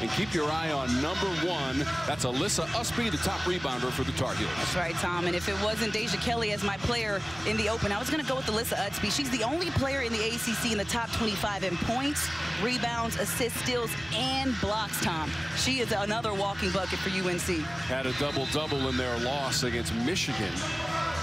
And keep your eye on number one. That's Alyssa Ustby, the top rebounder for the Tar Heels. That's right, Tom. And if it wasn't Deja Kelly as my player in the Open, I was going to go with Alyssa Ustby. She's the only player in the ACC in the top 25 in points, rebounds, assists, steals, and blocks, Tom. She is another walking bucket for UNC. Had a double-double in their loss against Michigan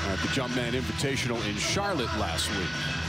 at the Jumpman Invitational in Charlotte last week.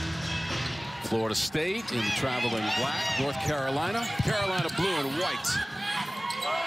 Florida State in traveling black. North Carolina, Carolina blue and white.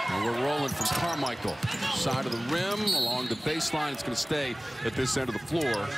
And we're rolling from Carmichael. Side of the rim, along the baseline. It's going to stay at this end of the floor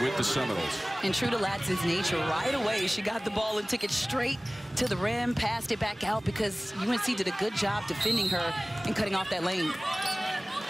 with the Seminoles. And true to Latson's nature, right away, she got the ball and took it straight to the rim, passed it back out because UNC did a good job defending her and cutting off that lane.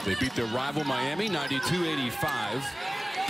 They beat their rival Miami 92-85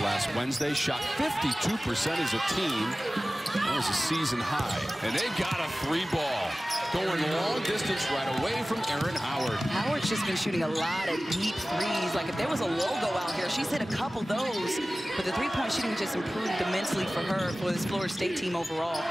last Wednesday. Shot 52% as a team. That was a season high. And they got a three ball. Going long distance right away from Erin Howard. Howard's just been shooting a lot of deep threes. Like if there was a logo out here, she's hit a couple those. But the three-point shooting just improved immensely for her, for this Florida State team overall.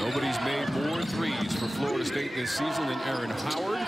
Nobody's made more threes for Florida State this season than Erin Howard.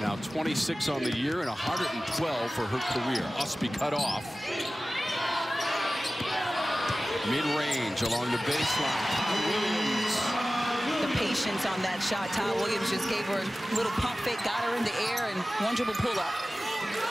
Now 26 on the year and 112 for her career. Ustby cut off. Mid-range along the baseline. Williams. The patience on that shot. Todd Williams just gave her a little pump fake, got her in the air, and one dribble pull-up.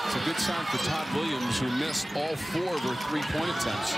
It's a good sign for Todd Williams, who missed all four of her three-point attempts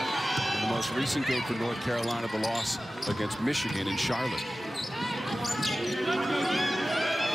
in the most recent game for North Carolina, the loss against Michigan in Charlotte.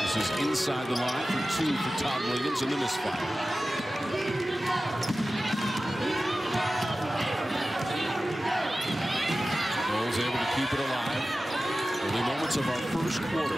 This is inside the line for two for Todd Williams in the misfire. Noles able to keep it alive. Early moments of our first quarter.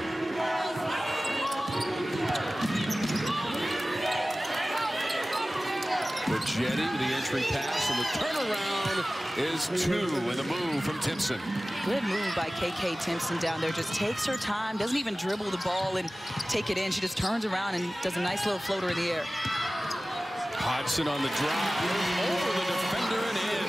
Jetty, the entry pass, and the turnaround is two in the move from Timpson. Good move by KK Timpson down there. Just takes her time, doesn't even dribble the ball and take it in. She just turns around and does a nice little floater in the air. Hodgson on the drive, over the defender and in.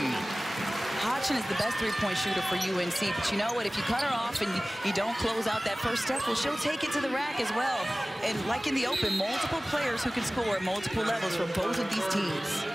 Hodgson is the best three-point shooter for UNC, but you know what? If you cut her off and you, you, don't close out that first step, well, she'll take it to the rack as well. And like in the open, multiple players who can score at multiple levels for both of these teams.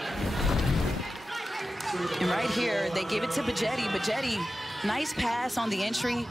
And right here, they give it to Bejedi. Bejedi, nice pass on the entry.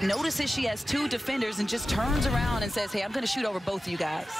Notices she has two defenders and just turns around and says, hey, I'm going to shoot over both of you guys.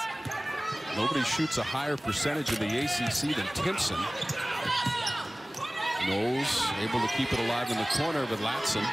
Nobody shoots a higher percentage in the ACC than Timpson. Noles able to keep it alive in the corner with Latson.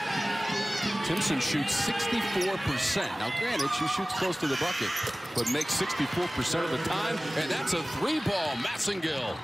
Timpson shoots 64%. Now, granted, she shoots close to the bucket, but makes 64% of the time, and that's a three ball. Massengill.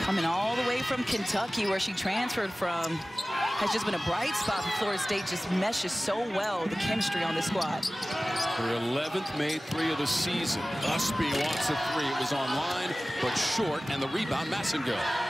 Coming all the way from Kentucky, where she transferred from, has just been a bright spot for Florida State. Just meshes so well, the chemistry on the squad. Her 11th made three of the season. Ustby wants a three. It was online, but short, and the rebound, Massengill.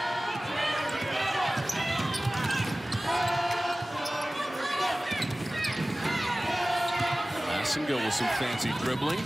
Massengill with some fancy dribbling.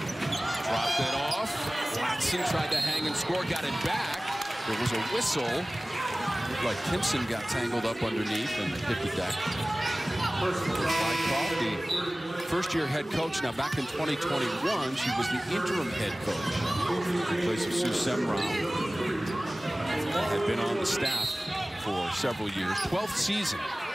Dropped it off. Latson tried to hang and score, got it back. There was a whistle. Looked like Timpson got tangled up underneath and hit the deck. the first-year head coach. Now, back in 2021, she was the interim head coach in place of Sue Semrau. Had been on the staff for several years. 12th season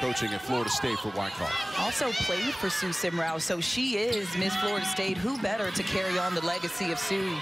coaching at Florida State for Wyckoff. Also played for Sue Semrau, so she is Miss Florida State. Who better to carry on the legacy of Sue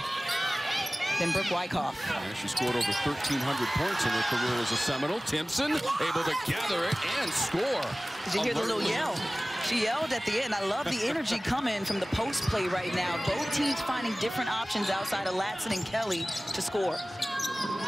than Brooke Wyckoff? She scored over 1,300 points in her career as a Seminole. Timpson able to gather it and score. Did you hear the little yell? She yelled at the end. I love the energy coming from the post play right now. Both teams finding different options outside of Latson and Kelly to score.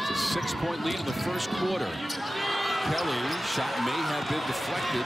It's a six-point lead in the first quarter. Kelly shot may have been deflected.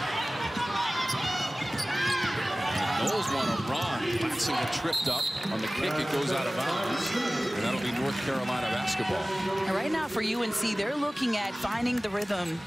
Noles want to run. Latson got tripped up on the kick. It goes out of bounds. And that'll be North Carolina basketball. And right now for UNC, they're looking at finding the rhythm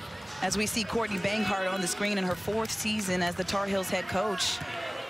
as we see Courtney Banghart on the screen in her fourth season as the Tar Heels head coach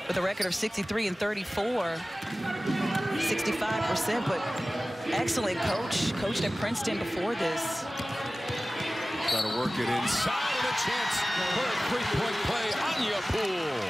with a record of 63 and 34, 65%, but excellent coach. Coached at Princeton before this. Got to work it inside and a chance for a three-point play. Anya Poole.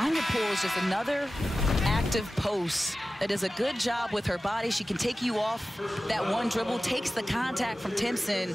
Anya Pool is just another active active post that does a good job with her body. She can take you off that one dribble, takes the contact from Timpson,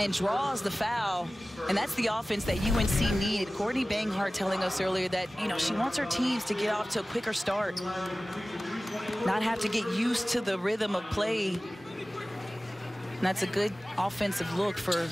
and draws the foul. And that's the offense that UNC needed. Courtney Banghart telling us earlier that, you know, she wants her teams to get off to a quicker start. Not have to get used to the rhythm of play. And that's a good offensive look for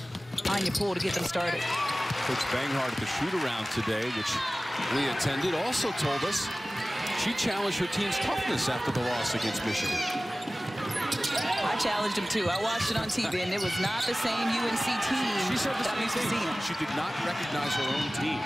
Anya Poole to get them started. Coach Banghart at the shoot-around today, which Lee attended, also told us she challenged her team's toughness after the loss against Michigan. I challenged him too. I watched it on TV, and it was not the same UNC team she said that I'm used to seeing. She did not recognize her own team.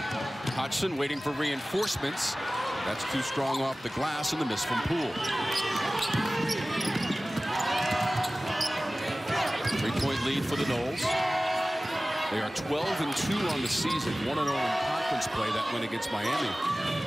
Hodgson waiting for reinforcements. That's too strong off the glass and the miss from Poole. Lead for the Noles. They are 12 and 2 on the season, 1 0 in conference play. That win against Miami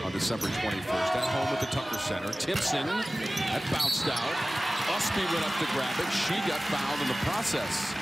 on December 21st at home at the Tucker Center. Timpson, that bounced out. Ustby went up to grab it. She got fouled in the process.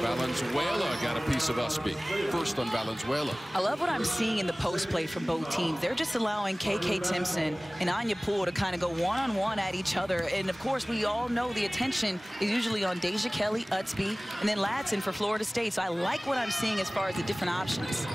Valenzuela got a piece of Ustby. First on Valenzuela. I love what I'm seeing in the post play from both teams. They're just allowing KK Timpson and Anya Poole to kind of go one-on-one -on -one at each other. And, of course, we all know the attention is usually on Deja Kelly, Ustby, and then Latson for Florida State. So I like what I'm seeing as far as the different options.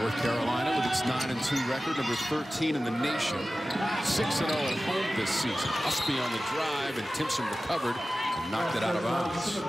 North Carolina with its 9-2 record, number 13 in the nation. 6-0 at home this season. Ustby on the drive, and Timpson recovered and knocked it out of bounds.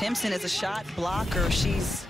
Timpson is a shot blocker. She's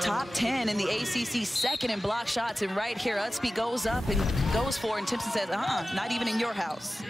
top 10 in the ACC, second in block shots. And right here, Ustby goes up and goes for it, and Timpson says, uh-uh, not even in your house.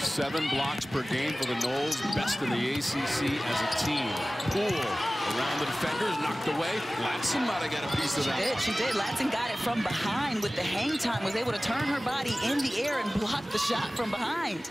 Seven blocks per game for the Noles, best in the ACC as a team. Poole around the defenders, knocked away. Latson might have got a piece of she that. She did, she did. Latson got it from behind with the hang time, was able to turn her body in the air and block the shot from behind.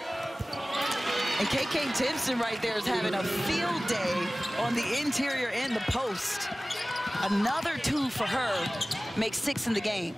And KK Timpson right there is having a field day on the interior and the post. Another two for her, makes six in the game.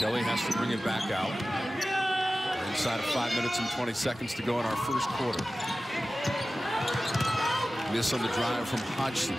Kelly has to bring it back out. We're Inside of five minutes and 20 seconds to go in our first quarter. Miss on the drive from Hodgson.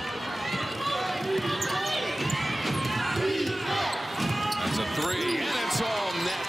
That's a three, and it's all net.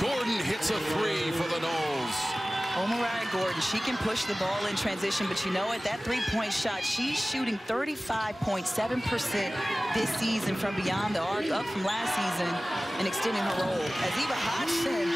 Gordon hits a three for the Noles. O'Mariah Gordon, she can push the ball in transition, but you know what? That three-point shot, she's shooting 35.7% this season from beyond the arc, up from last season, and extending her role. As Eva Hodgson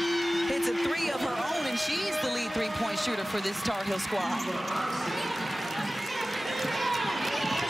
hits a three of her own, and she's the lead three-point shooter for this Tar Heel squad.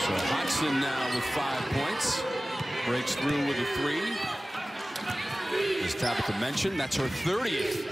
So Hodgson now with five points. Breaks through with a three. As Tabitha mentioned, that's her 30th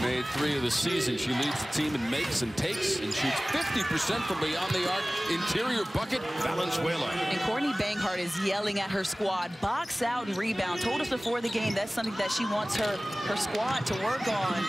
made three of the season. She leads the team in makes and takes and shoots 50% from beyond the arc. Interior bucket, Valenzuela. And Courtney Banghart is yelling at her squad, box out and rebound. Told us before the game that's something that she wants her, her squad to work on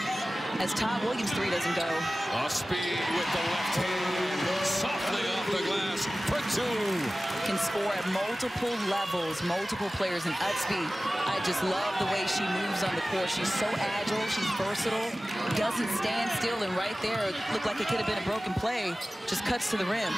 as Todd Williams' three doesn't go. A speed with the left hand, softly off the glass for two. Can score at multiple levels, multiple players. And Ustby, I just love the way she moves on the court. She's so agile, she's versatile, doesn't stand still, and right there, looked like it could have been a broken play, just cuts to the rim.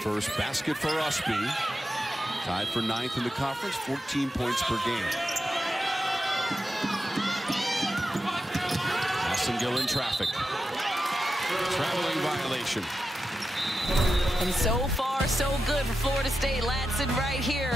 First basket for Ustby. Tied for ninth in the conference, 14 points per game. Gill in traffic. Traveling violation. And so far, so good for Florida State. Latson right here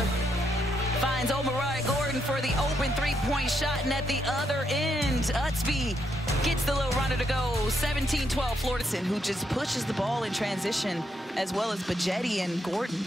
finds O'Mariah Gordon for the open three-point shot. And at the other end, Ustby gets the little runner to go. 17-12, Florida State, who just pushes the ball in transition, as well as Bejedi and Gordon.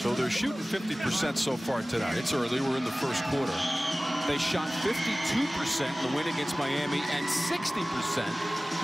So they're shooting 50% so far tonight. It's early. We're in the first quarter. They shot 52% in the win against Miami and 60%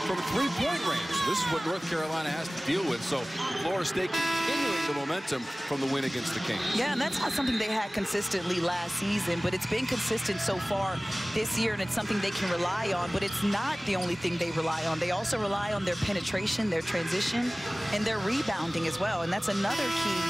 from three-point range. This is what North Carolina has to deal with. So Florida State continuing the momentum from the win against the Kings. Yeah, and that's not something they had consistently last season, but it's been consistent so far this year, and it's something they can rely on. But it's not the only thing they rely on. They also rely on their penetration, their transition, and their rebounding as well. And that's another key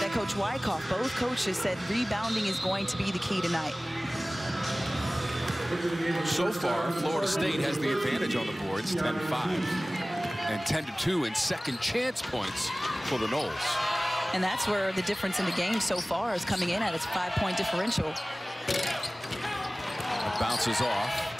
that Coach Wyckoff, both coaches said rebounding is going to be the key tonight. So far, Florida State has the advantage on the boards, 10-5 and 10-2 in second chance points for the Noles. And that's where the difference in the game so far is coming in at its five-point differential. It bounces off.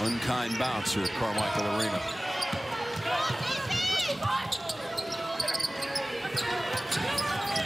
Unkind bounce here at Carmichael Arena.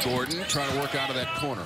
Gordon trying to work out of that corner.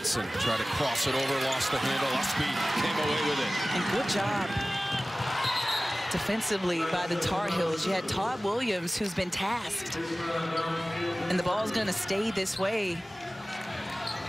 Latson tried to cross it over, lost the handle. Ustby came away with it. And good job defensively by the Tar Heels. You had Todd Williams, who's been tasked. And the ball's going to stay this way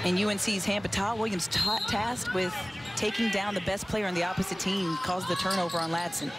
in UNC's hand. But Todd Williams tasked with taking down the best player on the opposite team, caused the turnover on Latson.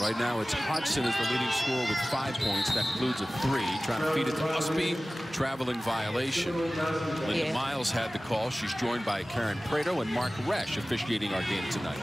Right now, it's Hodgson as the leading scorer with five points. That includes a three. Trying to feed it to Ustby. Traveling violation. Linda yeah. Miles had the call. She's joined by Karen Prato and Mark Resch officiating our game tonight.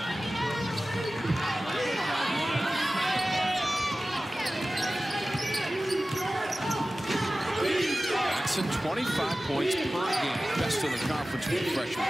Jackson, 25 points per game. Best in the conference for freshman.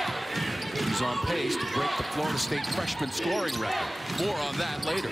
He's on pace to break the Florida State freshman scoring record. More on that later.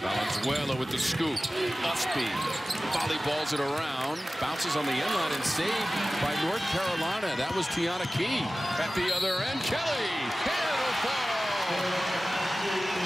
Valenzuela with the scoop. Ustby volleyballs it around. Bounces on the end line and saved by North Carolina. That was Teonni Key at the other end. Kelly. Fall.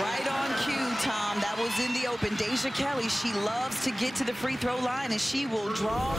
Right on cue, Tom. That was in the open. Deja Kelly, she loves to get to the free throw line, and she will draw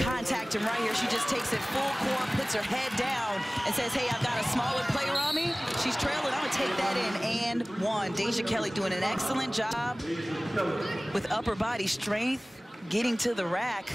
contact. And right here, she just takes it full court, puts her head down, and says, hey, I've got a smaller player on me. She's trailing. I'm going to take that in. And one. Deja Kelly doing an excellent job with upper body strength, getting to the rack,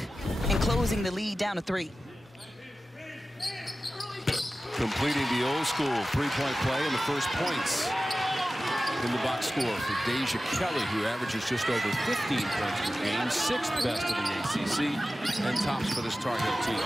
and closing the lead down to three completing the old school three-point play in the first points in the box score for Deja Kelly, who averages just over 15 points per game, sixth best in the ACC, and tops for this Tar Heel team.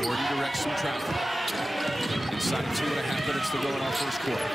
Gordon directs some traffic. Inside two and a half minutes to go in our first quarter.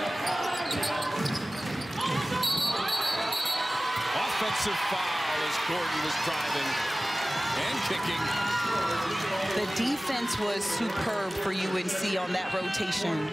Offensive foul as Gordon was driving and kicking. The defense was superb for UNC on that rotation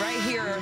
right here,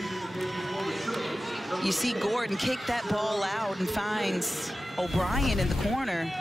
you see Gordon kick that ball out and finds O'Brien in the corner.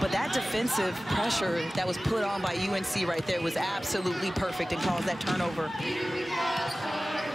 But that defensive pressure that was put on by UNC right there was absolutely perfect and caused that turnover.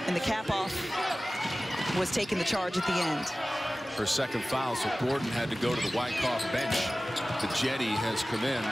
And the cap off was taking the charge at the end. Her second foul, so Gordon had to go to the Wyckoff bench. Bejedi has come in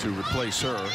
to replace her.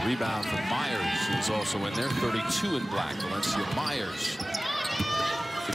And rebound from Myers, who's also in there, 32 in black. Valencia Myers.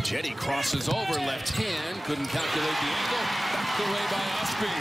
Jetty crosses over, left hand, couldn't calculate the angle. Backed away by Ustby.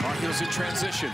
Tar in transition.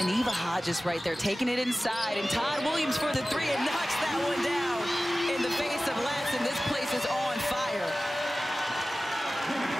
And Eva Hodgson right there taking it inside. And Todd Williams for the three and knocks that one down in the face of Latson. This place is on fire.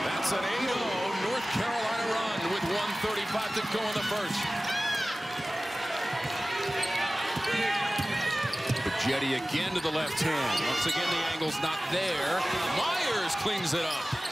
That's an 8-0 North Carolina run with 135 to go in the first. Jetty again to the left hand. Once again, the angle's not there. Myers cleans it up.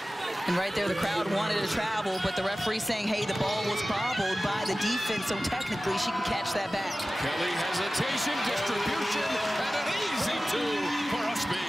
And right there, the crowd wanted to travel, but the referee saying, hey, the ball was bobbled by the defense, so technically she can catch that back. Kelly hesitation, distribution, and an easy two for Ustby.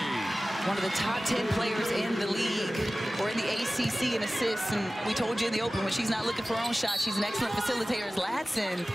One of the top 10 players in the league or in the ACC in assists. And we told you in the open, when she's not looking for her own shot, she's an excellent facilitator. As Latson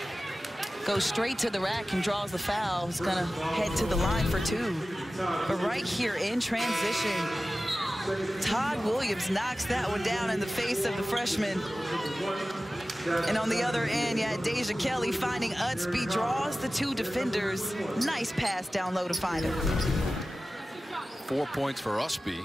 goes straight to the rack and draws the foul. He's going to head to the line for two. But right here in transition, Todd Williams knocks that one down in the face of the freshman. And on the other end, yeah, Deja Kelly finding Ustby, draws the two defenders. Nice pass down low to find him. Four points for Ustby.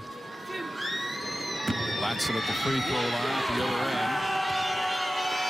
Latson at the free throw line at the other end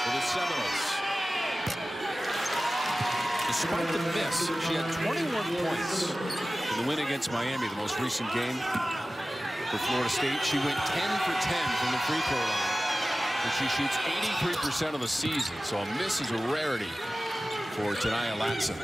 for the Seminoles. Despite the miss, she had 21 points in the win against Miami, the most recent game for Florida State. She went 10 for 10 from the free throw line. And she shoots 83% of the season, so a miss is a rarity for Ta'Niya Latson.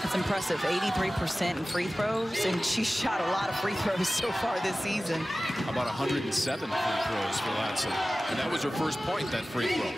That's impressive, 83% in free throws, and she shot a lot of free throws so far this season. About 107 free throws for Latson, and that was her first point, that free throw.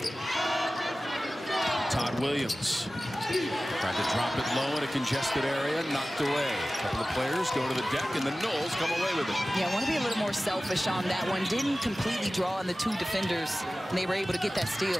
Todd Williams tried to drop it low in a congested area, knocked away. A couple of players go to the deck, and the Noles come away with it. Yeah, I want to be a little more selfish on that one. Didn't completely draw on the two defenders, and they were able to get that steal.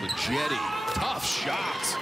Bejedi, tough shot.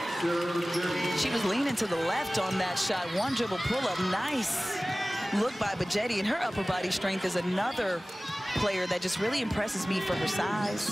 She was leaning to the left on that shot. One dribble pull-up, nice look by Bejedi, and her upper body strength is another player that just really impresses me for her size.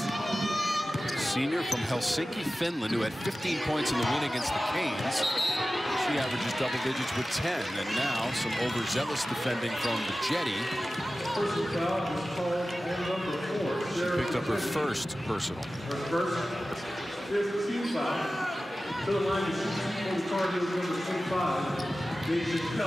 Senior from Helsinki, Finland, who had 15 points in the win against the Canes. She averages double digits with 10, and now some overzealous defending from the Jetty. She picked up her first personal.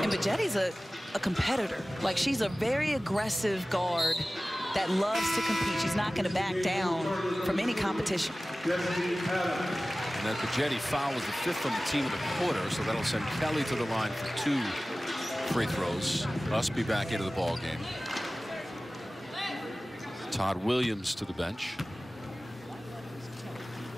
And Bejedi's a, a competitor. Like, she's a very aggressive guard that loves to compete. She's not going to back down from any competition. And that Bejedi foul was the fifth on the team of the quarter, so that'll send Kelly to the line for two free throws. Must be back into the ball game. Todd Williams to the bench.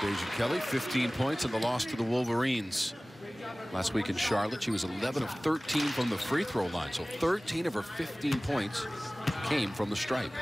Deja Kelly, 15 points in the loss to the Wolverines. Last week in Charlotte, she was 11 of 13 from the free throw line. So 13 of her 15 points came from the stripe.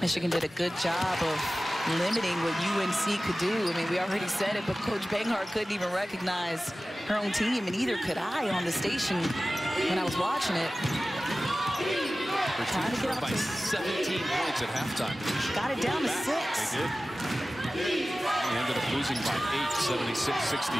Michigan did a good job of limiting what UNC could do. I mean, we already said it, but Coach Banghart couldn't even recognize her own team, and neither could I on the station when I was watching it. Trying to get up by 17 points at halftime. Got it down to six. They did. They ended up losing by 8, 76-68.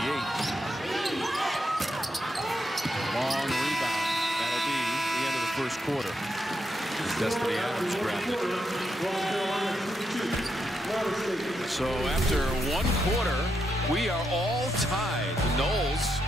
Long rebound. That'll be the end of the first quarter. Destiny Adams grabbed it. So after one quarter, we are all tied. The Noles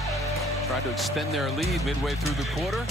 tried to extend their lead midway through the quarter.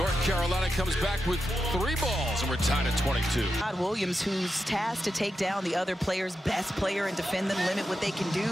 North Carolina comes back with three balls, and we're tied at 22. Todd Williams, who's tasked to take down the other player's best player and defend them, limit what they can do.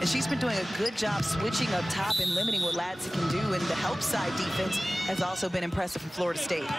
And she's been doing a good job switching up top and limiting what Latson can do. And the help side defense has also been impressive from Florida State. Inside,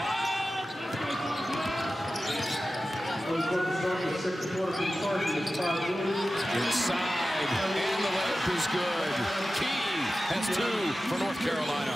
and the layup is good. Key has two for North Carolina.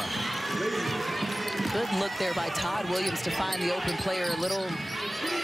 Good look there by Todd Williams to find the open player. A little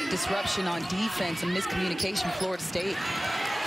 disruption on defense and miscommunication Florida State.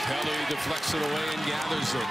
Kelly deflects it away and gathers it.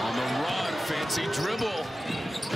On the run, fancy dribble.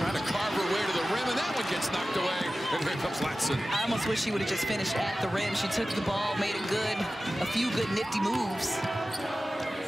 Trying to carve her way to the rim, and that one gets knocked away. And here comes Latson. I almost wish she would have just finished at the rim. She took the ball, made it good. A few good nifty moves.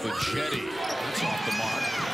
The jetty. That's off the mark.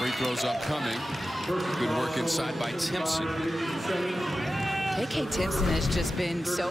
Free throws upcoming. Good work inside by Timpson. KK Timpson has just been so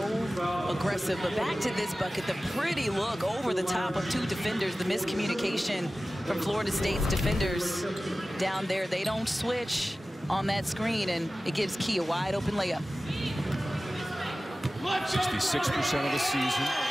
aggressive. But back to this bucket, the pretty look over the top of two defenders. The miscommunication from Florida State's defenders down there. They don't switch on that screen, and it gives Key a wide open layup. 66% of the season.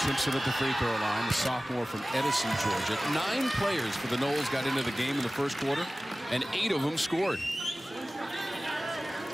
Timpson at the free throw line, the sophomore from Edison, Georgia. Nine players for the Noles got into the game in the first quarter, and eight of them scored.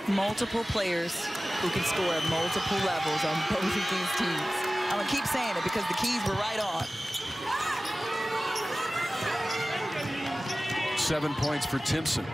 Multiple players who can score at multiple levels on both of these teams. I'm going to keep saying it because the keys were right on. Seven points for Timpson.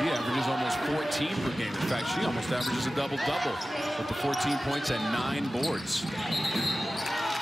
She averages almost 14 per game. In fact, she almost averages a double-double with the 14 points and nine boards.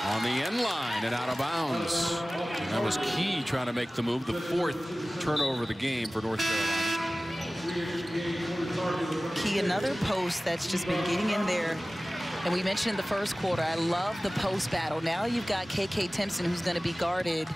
On the end line and out of bounds. And that was key trying to make the move. The fourth turnover of the game for North Carolina. Key, another post that's just been getting in there. And we mentioned in the first quarter, I love the post battle. Now you've got KK Timpson, who's going to be guarded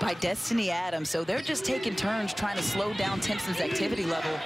by Destiny Adams. So they're just taking turns trying to slow down Timpson's activity level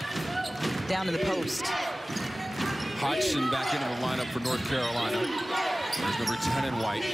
down in the post. Hodgson back into the lineup for North Carolina. There's number 10 in white.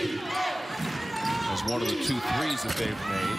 As one of the two threes that they've made.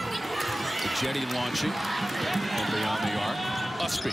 The Jetty launching and beyond the arc. Ustby.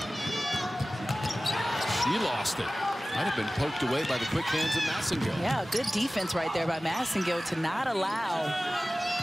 She lost it. Might have been poked away by the quick hands of Massengill. Yeah, good defense right there by Massengill to not allow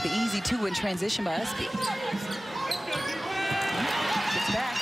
the easy two in transition by Ustby. Gets back.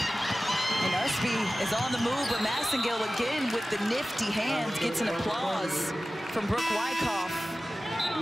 And Ustby is on the move, but Massengill again with the nifty hands gets an applause from Brooke Wyckoff.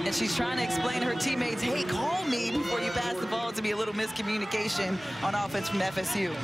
And she's trying to explain to her teammates, hey, call me before you pass the ball to be a little miscommunication on offense from FSU.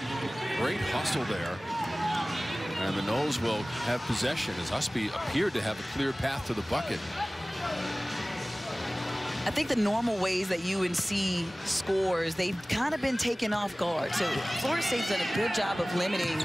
Great hustle there. And the Noles will have possession as Ustby appeared to have a clear path to the bucket. I think the normal ways that UNC scores, they've kind of been taken off guard. So Florida State's done a good job of limiting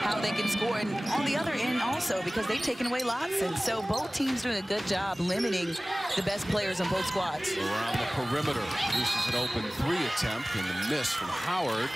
how they can score. And on the other end also, because they've taken away Latson. So both teams doing a good job limiting the best players on both squads. Around the perimeter, produces an open three attempt and the miss from Howard.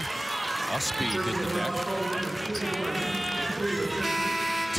Ustby hit the deck.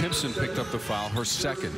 Timpson picked up the foul, her second.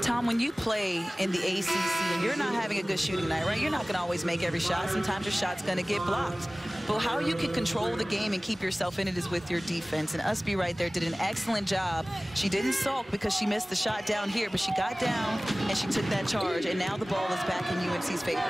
Tom, when you play in the ACC and you're not having a good shooting night, right? You're not going to always make every shot. Sometimes your shot's going to get blocked. But how you can control the game and keep yourself in it is with your defense. And Ustby right there did an excellent job. She didn't sulk because she missed the shot down here, but she got down and she took that charge. And now the ball is back in UNC's favor.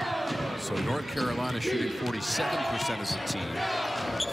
So North Carolina shooting 47% as a team,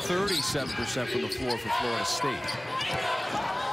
37% from the floor for Florida State.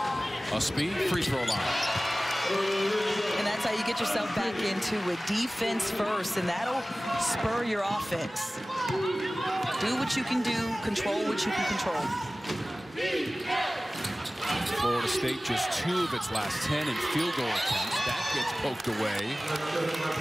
Ustby, free throw line. And that's how you get yourself back into a defense first, and that'll spur your offense. Do what you can do, control what you can control. Florida State just two of its last 10 in field goal attempts. That gets poked away.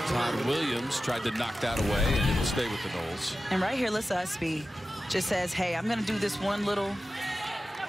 Todd Williams tried to knock that away, and it'll stay with the Noles. And right here, Lissa Ustby just says, hey, I'm going to do this one little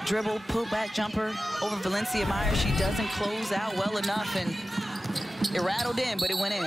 dribble, pull back jumper over Valencia Myers. She doesn't close out well enough, and it rattled in, but it went in.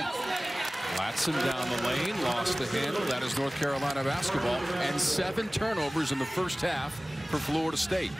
Latson down the lane, lost the handle. That is North Carolina basketball. And seven turnovers in the first half for Florida State.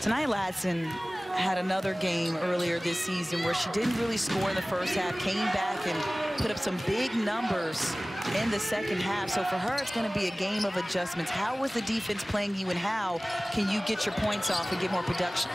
Tonight, Latson had another game earlier this season where she didn't really score in the first half, came back and put up some big numbers in the second half. So for her, it's going to be a game of adjustments. How was the defense playing you and how can you get your points off and get more production?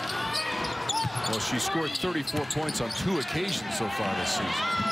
Well, she scored 34 points on two occasions so far this season.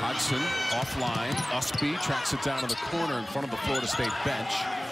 Hodgson offline. Ustby tracks it down to the corner in front of the Florida State bench.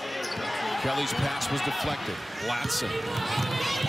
Kelly's pass was deflected. Latson.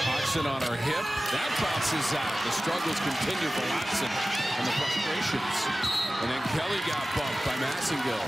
Hodgson on her hip. That bounces out. The struggles continue for Latson and the frustrations. And then Kelly got bumped by Massengill.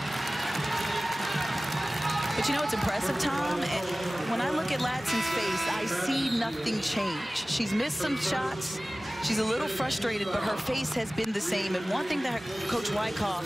But you know what's impressive, Tom? And when I look at Latson's face, I see nothing change. She's missed some shots. She's a little frustrated, but her face has been the same. And one thing that Coach Wyckoff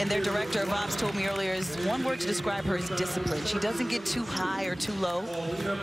and their director of ops told me earlier is one word to describe her is discipline. She doesn't get too high or too low.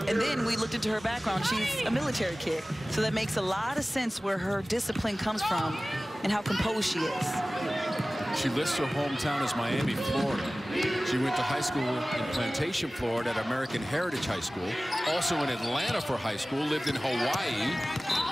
And then we looked into her background. She's a military kid. So that makes a lot of sense where her discipline comes from and how composed she is. She lists her hometown as Miami, Florida. She went to high school in Plantation, Florida at American Heritage High School. Also in Atlanta for high school, lived in Hawaii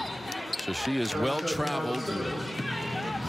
so she is well-traveled,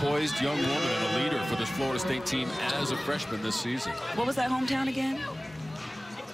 poised young woman and a leader for this Florida State team as a freshman this season. What was that hometown again?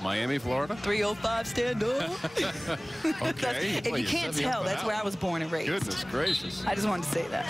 Miami, Florida. 305 stand up. okay. if well, you can't tell, that's where I was born and raised. Goodness gracious. I just wanted to say that.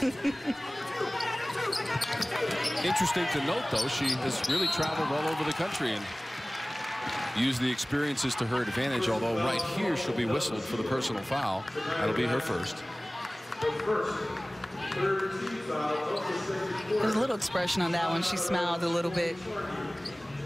Interesting to note, though, she has really traveled all over the country and use the experiences to her advantage, although right here she'll be whistled for the personal foul. That'll be her first. There's a little expression on that one. She smiled a little bit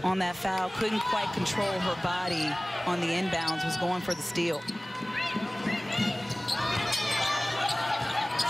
on that foul. Couldn't quite control her body on the inbounds. Was going for the steal.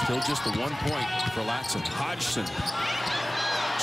Still just the one point for Latson. Hodgson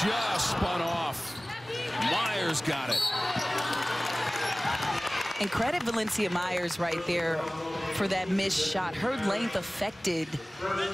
just spun off. Myers got it. And credit Valencia Myers right there for that missed shot. Her length affected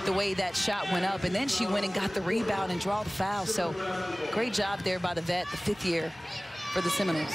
the way that shot went up. And then she went and got the rebound and draw the foul. So great job there by the vet, the fifth year for the Seminoles.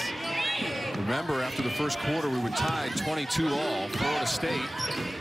Remember, after the first quarter, we were tied 22 all. Florida State,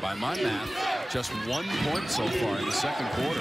by my math, just one point so far in the second quarter.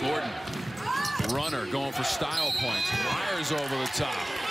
Gordon, runner, going for style points. Myers over the top.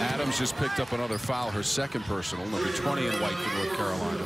Adams just picked up another foul, her second personal, number 20 in white for North Carolina.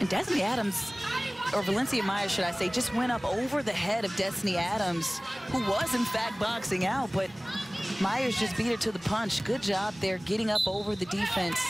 And Destiny Adams or Valencia Myers, should I say, just went up over the head of Destiny Adams, who was in fact boxing out, but Myers just beat her to the punch. Good job there getting up over the defense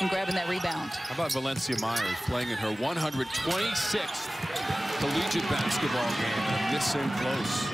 and grabbing that rebound. How about Valencia Myers playing in her 126th collegiate basketball game and missing close.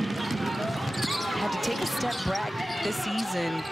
Had to take a step back this season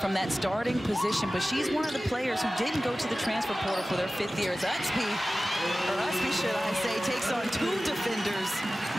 from that starting position, but she's one of the players who didn't go to the transfer portal for their fifth year as Utsby, or Ustby should I say, takes on two defenders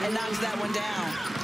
and knocks that one down.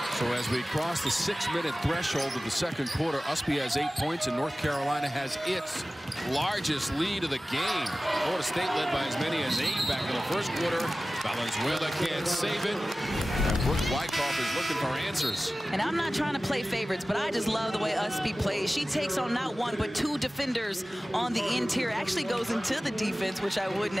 So as we cross the six-minute threshold of the second quarter, Ustby has eight points, and North Carolina has its largest lead of the game. Florida State led by as many as eight back in the first quarter. Valenzuela can't save it. And Brooke Wyckoff is looking for answers. And I'm not trying to play favorites, but I just love the way Ustby plays. She takes on not one, but two defenders on the interior. Actually goes into the defense, which I wouldn't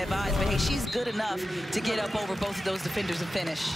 advise. But, hey, she's good enough to get up over both of those defenders and finish.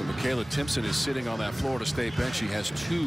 So Makayla Timpson is sitting on that Florida State bench. She has two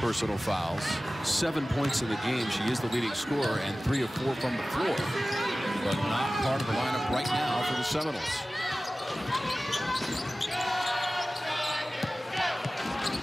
personal fouls, seven points in the game. She is the leading scorer and three of four from the floor, but not part of the lineup right now for the Seminoles.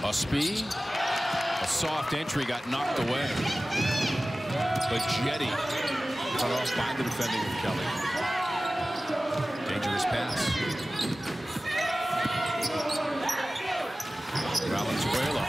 Ustby, a soft entry got knocked away. But Jetty cut off by the defending of Kelly. Dangerous pass. Valenzuela.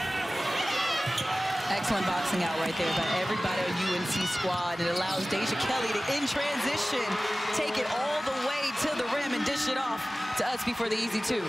Excellent boxing out right there by everybody on UNC squad. It allows Deja Kelly to, in transition, take it all the way to the rim and dish it off to Ustby for the easy two.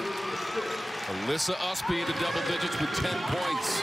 Alyssa Ustby into double digits with 10 points.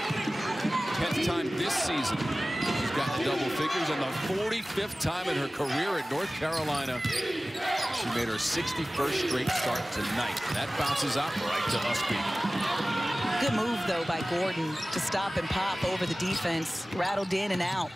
10th time this season. She's got the double figures and the 45th time in her career at North Carolina. She made her 61st straight start tonight. That bounces out right to Ustby. Good move, though, by Gordon to stop and pop over the defense. Rattled in and out.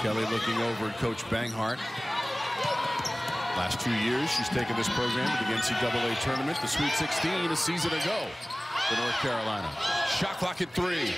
Kelly looking over at Coach Banghart. Last two years, she's taken this program to the NCAA tournament, the Sweet 16, a season ago for North Carolina. Shot clock at three.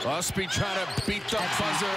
Ustby trying to beat the Excellent. buzzer.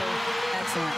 Excellent.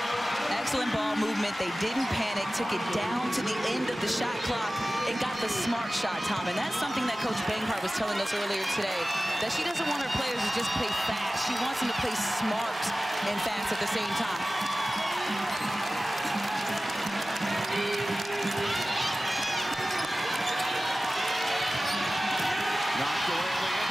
Excellent ball movement. They didn't panic, took it down to the end of the shot clock and got the smart shot, Tom. And that's something that Coach Banghart was telling us earlier today, that she doesn't want her players to just play fast. She wants them to play smart and fast at the same time.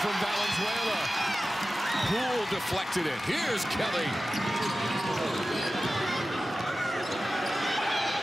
From Valenzuela. Poole deflected it. Here's Kelly.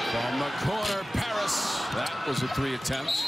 From the corner, Paris. That was a three attempt.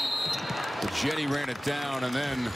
Jetty ran it down, and then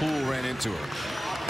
Poole ran into her.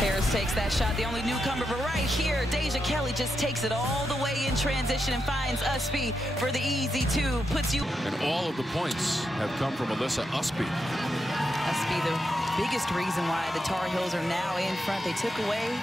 Paris takes that shot, the only newcomer, but right here, Deja Kelly just takes it all the way in transition and finds Ustby for the easy two, puts you... And all of the points have come from Alyssa Ustby. Ustby, the biggest reason why the Tar Heels are now in front. They took away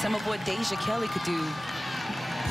some of what Deja Kelly could do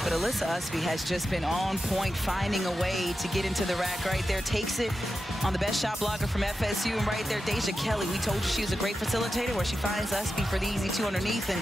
but Alyssa Ustby has just been on point, finding a way to get into the rack right there. Takes it on the best shot blocker from FSU. And right there, Deja Kelly. We told you she was a great facilitator where she finds Ustby for the easy two underneath. And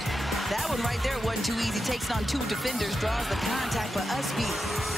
that one right there wasn't too easy. Takes on two defenders, draws the contact. But Ustby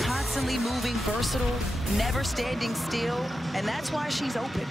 constantly moving, versatile, never standing still. And that's why she's open.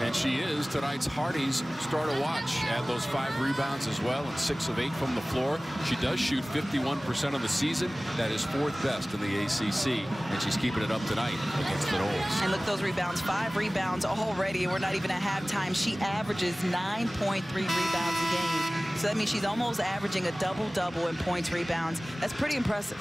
And she is tonight's Hardee's star to watch. Add those five rebounds as well and six of eight from the floor. She does shoot 51% of the season. That is fourth best in the ACC. And she's keeping it up tonight against the Noles. And look those rebounds. Five rebounds already. We're not even at halftime. She averages 9.3 rebounds a game. So that means she's almost averaging a double-double in points, rebounds. That's pretty impressive.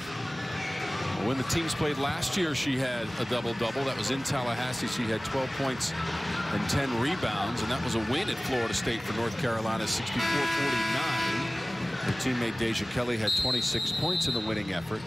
When the teams played last year, she had a double-double. That was in Tallahassee. She had 12 points and 10 rebounds, and that was a win at Florida State for North Carolina, 64-49. Her teammate Deja Kelly had 26 points in the winning effort.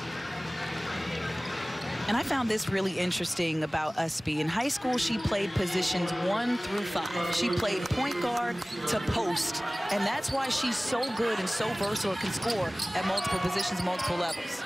And I found this really interesting about Ustby. In high school, she played positions one through five. She played point guard to post. And that's why she's so good and so versatile can score at multiple positions, multiple levels.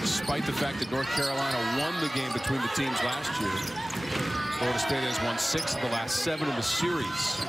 Despite the fact that North Carolina won the game between the teams last year, Florida State has won six of the last seven in the series.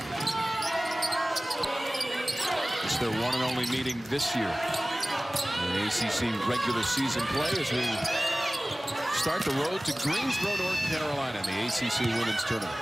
It's their one and only meeting this year. The ACC regular season play as we start the road to Greensboro, North Carolina in the ACC Women's Tournament.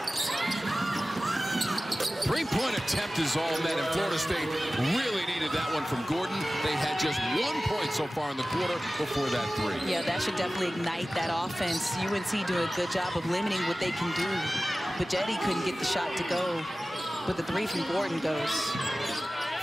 Three-point attempt is all net, and Florida State really needed that one from Gordon. They had just one point so far in the quarter before that three. Yeah, that should definitely ignite that offense. UNC doing a good job of limiting what they can do. But Jetty couldn't get the shot to go. But the three from Gordon goes.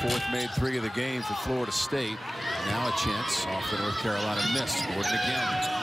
Fourth made three of the game for Florida State. Now a chance off the North Carolina miss. Gordon again.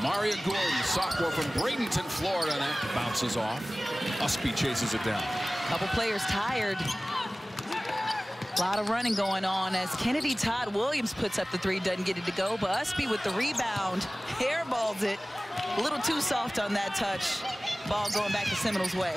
Maria Gordon, sophomore from Bradenton, Florida, and that bounces off. Ustby chases it down. Couple players tired. A lot of running going on as Kennedy Todd Williams puts up the three, doesn't get it to go, but Ustby with the rebound, hairballs it. A little too soft on that touch. Ball going back to Seminoles' way.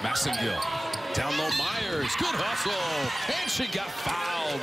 Massengill. Down low Myers. Good hustle. And she got fouled.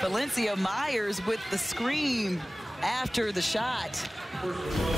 Valencia Myers with the scream after the shot.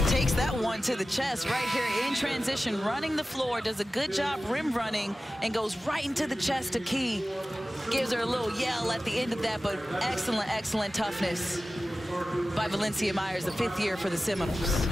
Takes that one to the chest right here in transition, running the floor, does a good job rim running, and goes right into the chest of Key. Gives her a little yell at the end of that, but excellent, excellent toughness by Valencia Myers, the fifth year for the Seminoles.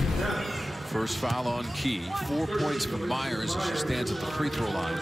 First foul on Key. Four points for Myers as she stands at the free throw line.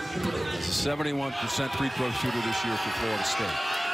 It's a 71% free throw shooter this year for Florida State.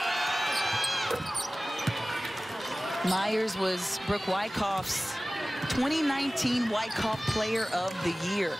Myers was Brooke Wyckoff's 2019 Wyckoff Player of the Year.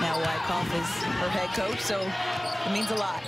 Now Wyckoff is her head coach, so it means a lot.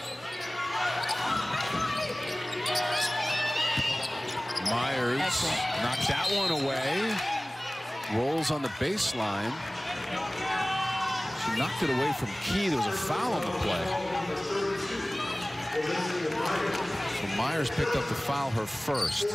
Myers Excellent. knocks that one away. Rolls on the baseline. She knocked it away from Key. There was a foul on the play. So Myers picked up the foul her first.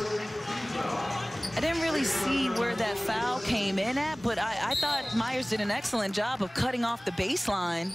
I didn't really see where that foul came in at, but I, I thought Myers did an excellent job of cutting off the baseline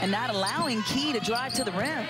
and not allowing Key to drive to the rim.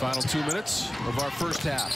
Final two minutes of our first half.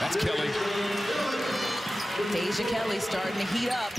That's Kelly. Deja Kelly starting to heat up,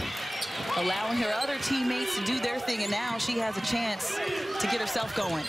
allowing her other teammates to do their thing, and now she has a chance to get herself going.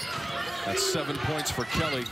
That's seven points for Kelly.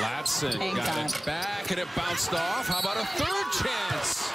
Latson Hang got time. it back and it bounced off. How about a third chance?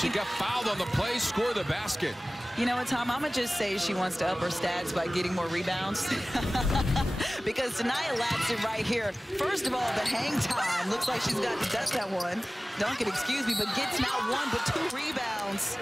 She got fouled on the play, score the basket. You know what, Tom? I'm going to just say she wants to up her stats by getting more rebounds. because Ta'Niya Latson right here, first of all, the hang time looks like she's got to dust that one. Duncan, excuse me, but gets not one but two rebounds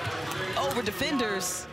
over defenders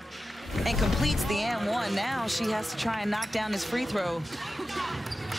and completes the and one. Now she has to try and knock down this free throw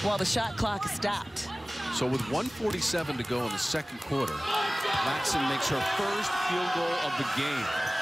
while the shot clock is stopped. So with 147 to go in the second quarter, Latson makes her first field goal of the game.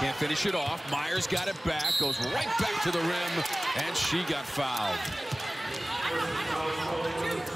Can't finish it off. Myers got it back, goes right back to the rim, and she got fouled.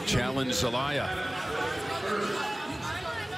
Challenge Zelaya.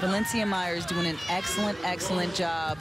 Valencia Myers doing an excellent, excellent job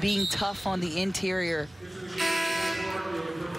being tough on the interior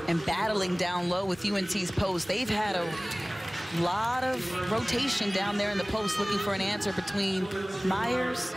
and battling down low with UNC's post. They've had a lot of rotation down there in the post looking for an answer between Myers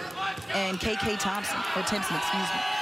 and KK Thompson, or Timpson, excuse me.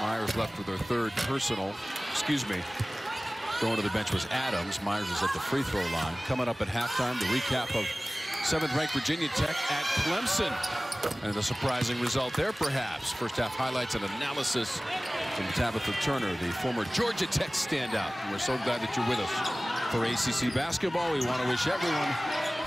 Myers left with her third personal. Excuse me. Going to the bench was Adams. Myers is at the free throw line. Coming up at halftime, the recap of seventh-ranked Virginia Tech at Clemson. And a surprising result there, perhaps. First half highlights and analysis from Tabitha Turner, the former Georgia Tech standout. And we're so glad that you're with us for ACC basketball. We want to wish everyone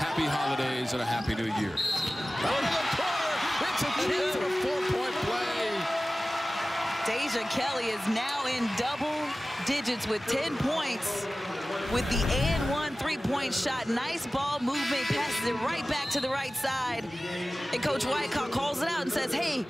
happy holidays and a happy new year. Out of the corner, it's a chance at a four-point play. Deja Kelly is now in double digits with 10 points with the and one three-point shot. Nice ball movement, passes it right back to the right side. And Coach Wyckoff calls it out and says, hey,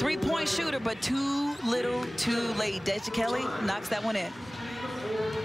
three-point shooter, but too little, too late. Deja Kelly knocks that one in.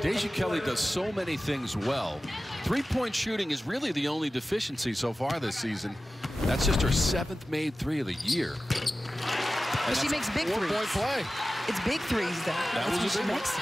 Deja Kelly does so many things well. Three-point shooting is really the only deficiency so far this season. That's just her seventh made three of the year. But she makes big threes. play. It's big threes, though. That That's was what a she big one. makes.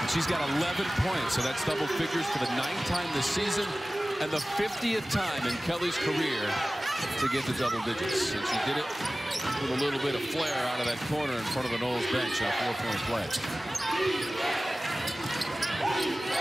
And she's got 11 points, so that's double figures for the ninth time this season. and the 50th time in Kelly's career to get to double digits. And she did it with a little bit of flair out of that corner in front of the Noles bench on a four-point play.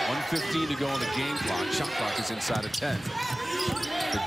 115 to go on the game clock. Shot clock is inside of 10.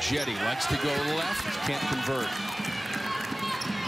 Jetty likes to go left, can't convert.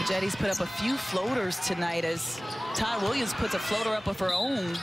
Jetty's put up a few floaters tonight as Todd Williams puts a floater up of her own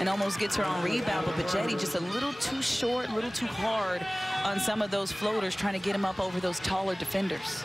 and almost gets her on rebound. But Jetty just a little too short, a little too hard on some of those floaters, trying to get him up over those taller defenders.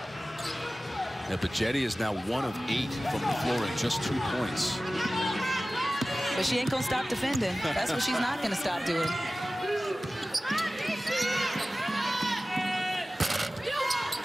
Yeah, Jetty is now one of eight from the floor in just two points. But she ain't going to stop defending. That's what she's not going to stop doing.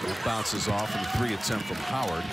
It bounces off in the three attempt from Howard.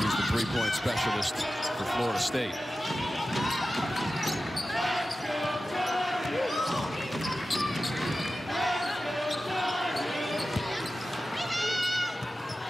She's the three-point specialist for Florida State.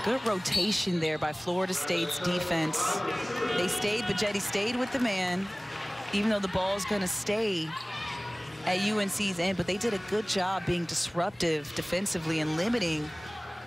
Good rotation there by Florida State's defense. They stayed, but Jetty stayed with the man, even though the ball's going to stay at UNC's end. But they did a good job being disruptive defensively and limiting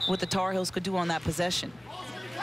what the Tar Heels could do on that possession.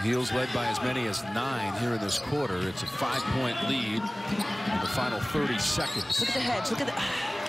Heels led by as many as nine here in this quarter. It's a five-point lead in the final 30 seconds. Look at the hedge. Look at the...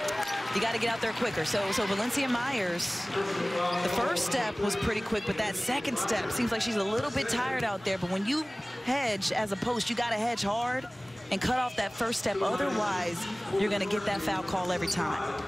You got to get out there quicker. So, so Valencia Myers, the first step was pretty quick, but that second step seems like she's a little bit tired out there. But when you hedge as a post, you got to hedge hard and cut off that first step. Otherwise, you're going to get that foul call every time.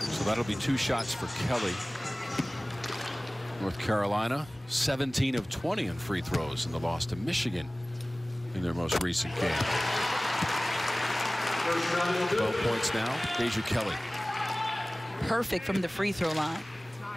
So that'll be two shots for Kelly. North Carolina, 17 of 20 in free throws in the loss to Michigan in their most recent game. 12 points now, Deja Kelly. Perfect from the free throw line.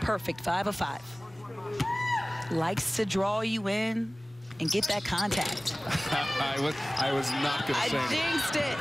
Perfect, five of five. Likes to draw you in and get that contact. I was I was not going to say I jinxed it.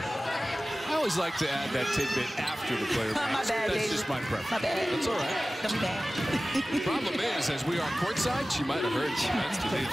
I always like to add that tidbit after the player. my bad, That's Deja. just my preference. My bad. That's all right. Don't be bad. Problem is, as we are courtside, she might have heard you. Deal.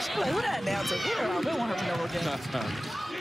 She's like, who that announcer? Get her out. We don't want her to know again.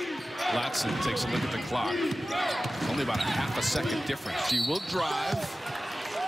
Latson takes a look at the clock. Only about a half a second difference. She will drive.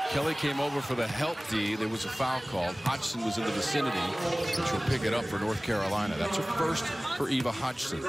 Kelly came over for the help D. There was a foul called. Hodgson was in the vicinity, and she'll pick it up for North Carolina. That's her first for Eva Hodgson.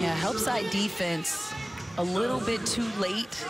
Yeah, help side defense a little bit too late.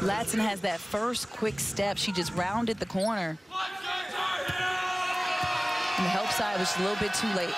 Latson has that first quick step. She just rounded the corner. And the help side was a little bit too late.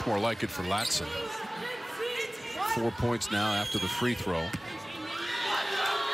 It's more like it for Latson. Four points now after the free throw.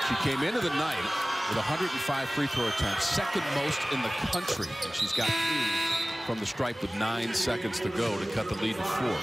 She came into the night with 105 free throw attempts, second most in the country. And she's got three from the stripe with nine seconds to go to cut the lead to four.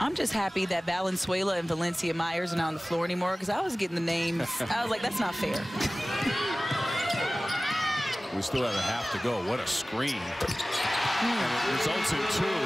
I'm just happy that Valenzuela and Valencia Myers are not on the floor anymore because I was getting the names. I was like, that's not fair. We still have a half to go. What a screen. Hmm. And it results in two.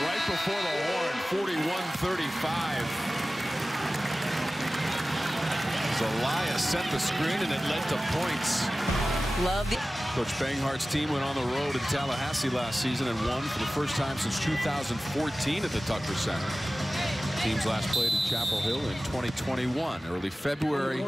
Right before the horn, 41-35. Zelaya set the screen and it led to points. Love the Coach Banghart's team went on the road in Tallahassee last season and won for the first time since 2014 at the Tucker Center. Teams last played in Chapel Hill in 2021, early February.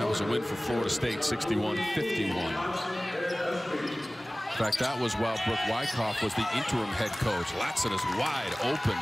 That was a win for Florida State, 61-51. In fact, that was while Brooke Wyckoff was the interim head coach. Latson is wide open.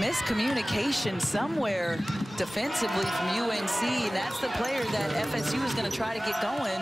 miscommunication somewhere defensively from UNC. That's the player that FSU is going to try to get going.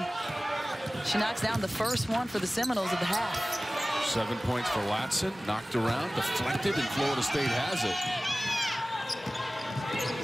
She knocks down the first one for the Seminoles of the half. Seven points for Latson, knocked around, deflected, and Florida State has it.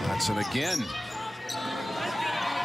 Latson again.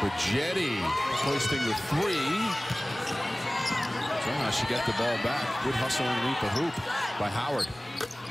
Bejedi hoisting the three. Somehow she got the ball back. Good hustle underneath the hoop by Howard.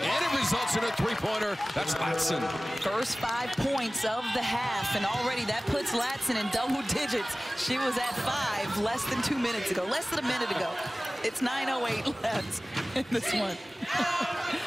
And it results in a three-pointer. That's Latson. First five points of the half, and already that puts Latson in double digits. She was at five less than two minutes ago, less than a minute ago. It's 9.08 left in this one.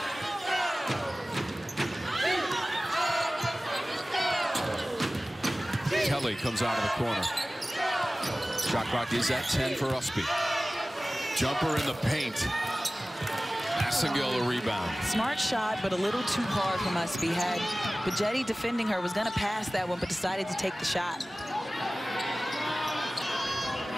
Comes out of the corner. Shot clock is at 10 for Ustby. Jumper in the paint. Massengill a rebound. Smart shot, but a little too hard from Ustby. Had Bejedi defending her, was going to pass that one, but decided to take the shot.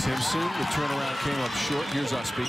Timpson, the turnaround came up short. Here's Ustby.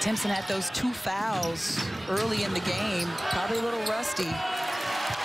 Timpson had those two fouls early in the game, probably a little rusty.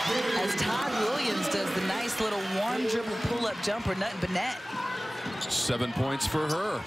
As Todd Williams does the nice little one dribble pull-up jumper, but net. Seven points for her.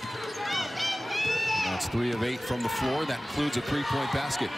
That's three of eight from the floor. That includes a three-point basket.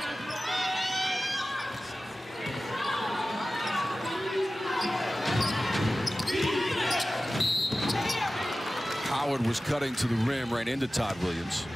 Howard was cutting to the rim right into Todd Williams.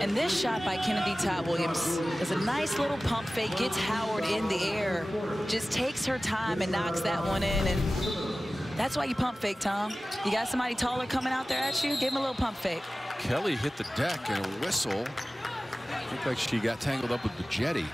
And this shot by Kennedy Todd Williams is a nice little pump fake, gets Howard in the air, just takes her time and knocks that one in. And that's why you pump fake, Tom. You got somebody taller coming out there at you, give him a little pump fake. Kelly hit the deck and a whistle. Looked like she got tangled up with the jetty.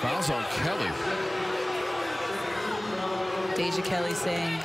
Fouls on Kelly. Deja Kelly saying,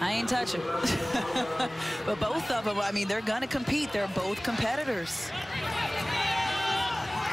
I ain't touching. but both of them, I mean, they're going to compete. They're both competitors.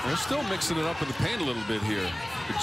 They're still mixing it up in the paint a little bit here.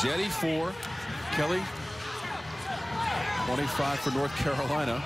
Jetty four, Kelly 25 for North Carolina.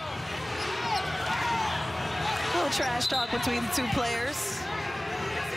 A little trash talk between the two players.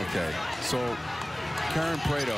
Okay, so Karen Prado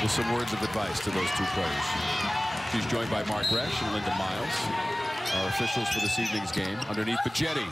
with some words of advice to those two players. She's joined by Mark Resch and Linda Miles, our officials for this evening's game. Underneath the jetty.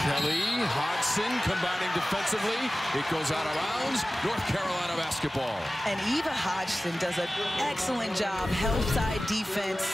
Kelly Hodgson combining defensively. It goes out of bounds. North Carolina basketball. And Eva Hodgson does an excellent job. Help side defense.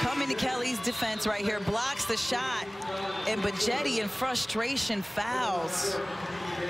Coming to Kelly's defense right here. Blocks the shot. And Bejedi in frustration fouls.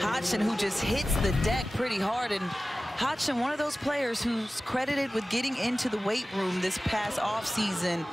Hodgson who just hits the deck pretty hard. And Hodgson, one of those players who's credited with getting into the weight room this past offseason.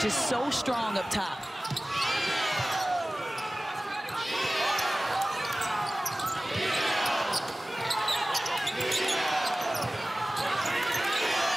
Just so strong up top.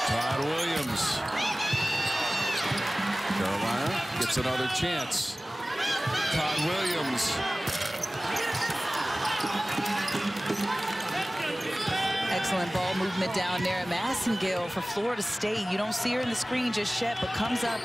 Todd Williams. Carolina gets another chance. Todd Williams. Excellent ball movement down there. Massengill for Florida State. You don't see her in the screen just yet, but comes up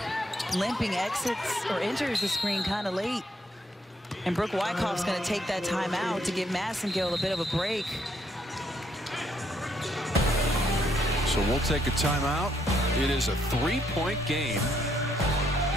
limping, exits or enters the screen kind of late. And Brooke Wyckoff's going to take that time out to give Massengill a bit of a break. So we'll take a timeout. It is a three-point game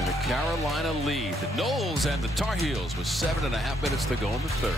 in a Carolina lead. The Noles and the Tar Heels with seven and a half minutes to go in the third.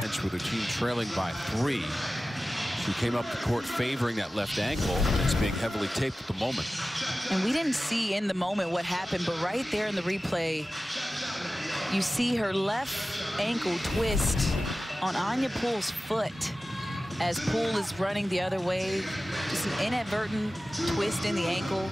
Bench with the team trailing by three. She came up the court favoring that left ankle. And it's being heavily taped at the moment. And we didn't see in the moment what happened, but right there in the replay, you see her left ankle twist on Anya Poole's foot as Poole is running the other way. Just an inadvertent twist in the ankle.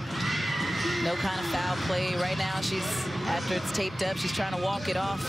No kind of foul play. Right now, she's, after it's taped up, she's trying to walk it off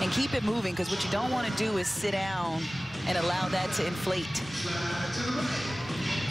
and keep it moving because what you don't want to do is sit down and allow that to inflate.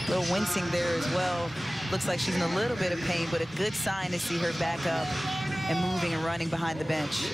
A little wincing there as well. Looks like she's in a little bit of pain, but a good sign to see her back up and moving and running behind the bench.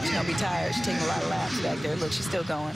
She's gonna be tired. She's taking a lot of laps back there. Look, she's still going.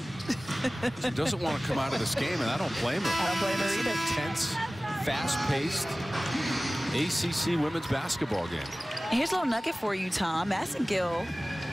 She doesn't want to come out of this game, and I don't blame her. I don't blame her either. Tense, fast-paced ACC women's basketball game. Here's a little nugget for you, Tom. Massengill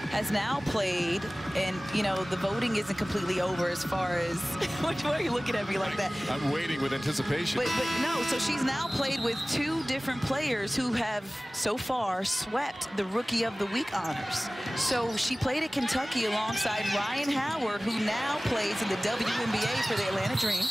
has now played, and you know the voting isn't completely over as far as. Why are you looking at me like that? I'm waiting with anticipation. But, but no, so she's now played with two different players who have so far swept the Rookie of the Week honors. So she played at Kentucky alongside Rhyne Howard, who now plays in the WNBA for the Atlanta Dream.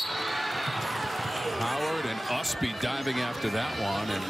Howard and Ustby diving after that one, and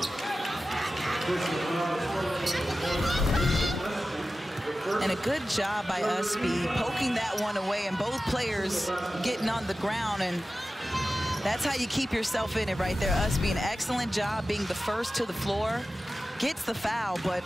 And a good job by Ustby poking that one away and both players getting on the ground and that's how you keep yourself in it right there. Ustby, an excellent job being the first to the floor. Gets the foul, but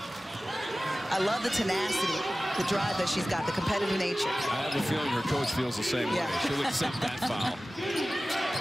I love the tenacity, the drive that she's got, the competitive nature. I have a feeling her coach feels the same Yeah. way. She'll accept that foul.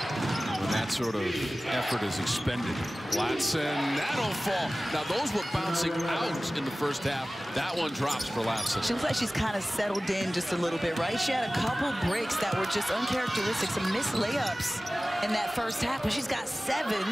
That sort of effort is expended. Latson, that'll fall. Now, those were bouncing out in the first half. That one drops for Latson. She looks like she's kind of settled in just a little bit, right? She had a couple breaks that were just uncharacteristic, some missed layups in that first half, but she's got seven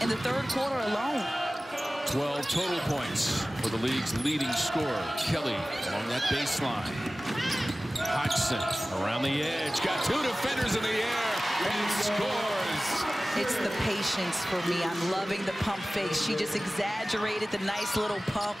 in the third quarter alone. 12 total points for the league's leading scorer, Kelly, along that baseline. Hodgson around the edge, got two defenders in the air, and scores. It's the patience for me. I'm loving the pump fake. She just exaggerated the nice little pump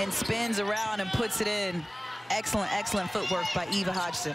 and spins around and puts it in. Excellent, excellent footwork by Eva Hodgson.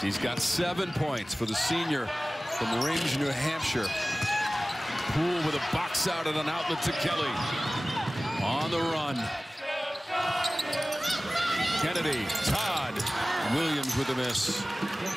She's got seven points for the senior from Range, New Hampshire. Poole with a box out and an outlet to Kelly. On the run. Kennedy, Todd, Williams with a miss.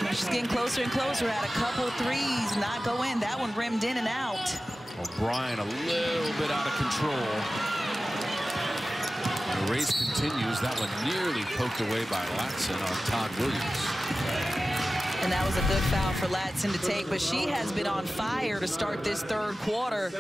She's getting closer and closer. Had a couple threes not go in. That one rimmed in and out. O'Brien a little bit out of control. The race continues. That one nearly poked away by Latson on Todd Williams. And that was a good foul for Latson to take, but she has been on fire to start this third quarter.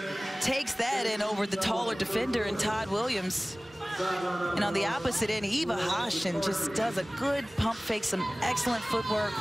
Takes that in over the taller defender and Todd Williams. And on the opposite end, Eva Hodgson just does a good pump fake, some excellent footwork,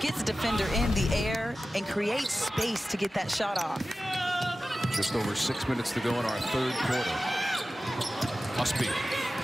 gets the defender in the air, and creates space to get that shot off. Just over six minutes to go in our third quarter. Ustby,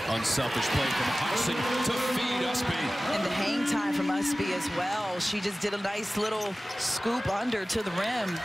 unselfish play from Hodgson to feed Ustby. And the hang time from Ustby as well. She just did a nice little scoop under to the rim.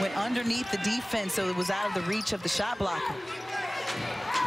Went underneath the defense, so it was out of the reach of the shot blocker.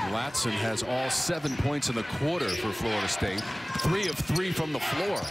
Latson has all seven points in the quarter for Florida State. Three of three from the floor.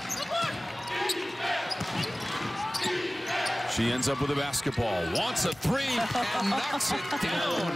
She ends up with a basketball, wants a three, and knocks it down.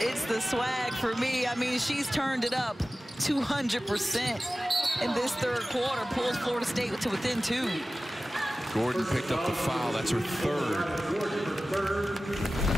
It's the swag for me. I mean, she's turned it up 200% in this third quarter. Pulls Florida State to within two. Gordon picked up the foul. That's her third.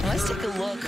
Let's take a look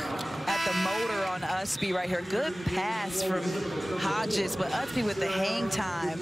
the motor on Ustby right here. Good pass from Hodgson, but Ustby with the hang time.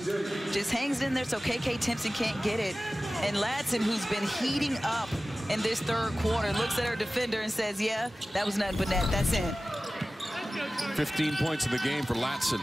Just hangs in there so KK Timpson can't get it. And Latson, who's been heating up in this third quarter, looks at her defender and says, yeah, that was nothing but net. That's in. 15 points in the game for Latson.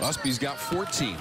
Ustby's got 14.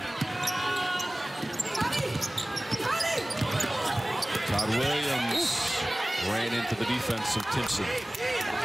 Todd Williams ran into the defense of Timpson.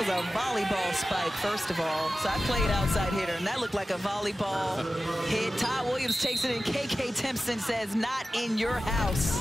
Was a volleyball spike, first of all. So I played outside hitter, and that looked like a volleyball hit. Todd Williams takes it, and KK Timpson says, not in your house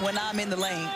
when I'm in the lane.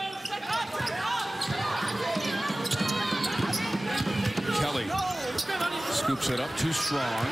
Kelly scoops it up too strong.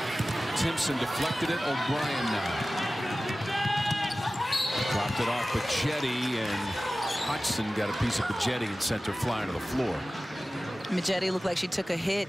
Timpson deflected it. O'Brien now. Dropped it off Bejedi, and Hodgson got a piece of Bejedi and sent her flying to the floor. Bejedi looked like she took a hit.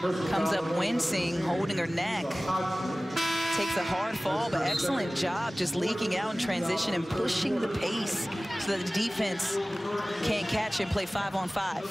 Comes up wincing, holding her neck. Takes a hard fall, but excellent job just leaking out in transition and pushing the pace so that the defense can't catch and play five on five.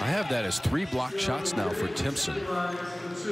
I have that as three block shots now for Timpson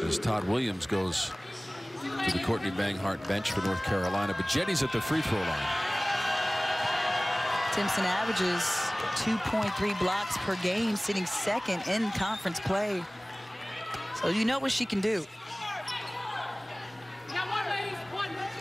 as Todd Williams goes to the Courtney Banghart bench for North Carolina. But Jetty's at the free throw line. Timpson averages 2.3 blocks per game, sitting second in conference play. So you know what she can do.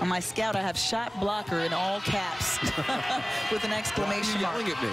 On my scout, I have shot blocker in all caps with an exclamation mark. yelling at me.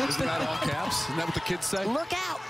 Isn't that all caps? Isn't that what the kids say? Look out.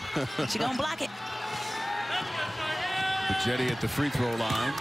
she gonna block it. Jetty at the free throw line.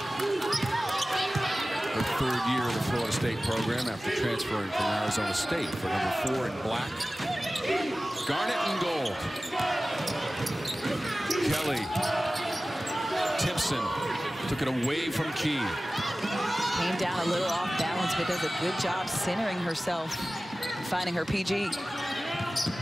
Her third year of the Florida State program after transferring from Arizona State for number four in black. Garnet and gold. Kelly. Timpson took it away from Key. Came down a little off balance, but does a good job centering herself, finding her PG.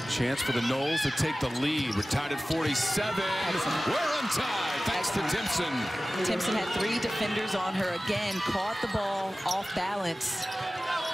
Chance for the Noles to take the lead. We're tied at 47. We're untied thanks to Timpson. Timpson had three defenders on her again, caught the ball off balance,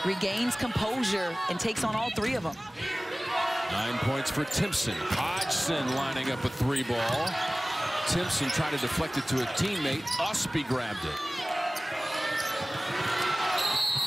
regains composure, and takes on all three of them. Nine points for Timpson. Hodgson lining up a three ball. Timpson tried to deflect it to a teammate. Ustby grabbed it.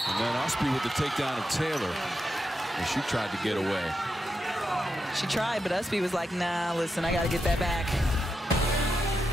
And then Ustby with the takedown of Taylor. And she tried to get away. She tried, but Ustby was like, nah, listen, I got to get that back.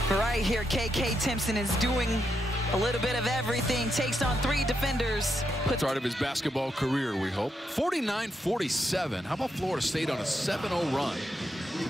But right here, KK Timpson is doing a little bit of everything. Takes on three defenders. Puts Start of his basketball career, we hope. 49-47. How about Florida State on a 7-0 run?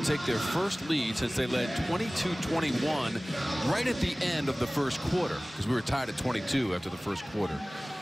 Take their first lead since they led 22-21 right at the end of the first quarter because we were tied at 22 after the first quarter.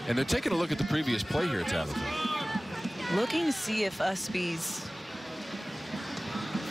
And they're taking a look at the previous play here, at Tabitha. Looking to see if Ustby's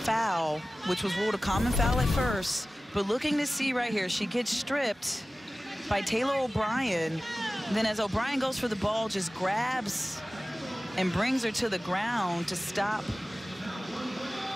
foul, which was ruled a common foul at first, but looking to see right here, she gets stripped by Taylor O'Brien. Then as O'Brien goes for the ball, just grabs and brings her to the ground to stop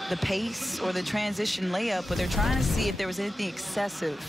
the pace or the transition layup, but they're trying to see if there was anything excessive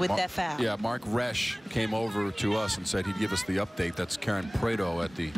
with that foul. Yeah, Mark Resch came over to us and said he'd give us the update. That's Karen Prado at the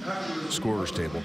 scorer's table.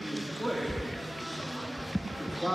So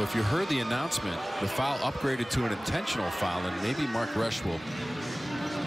if you heard the announcement, the foul upgraded to an intentional foul, and maybe Mark Resch will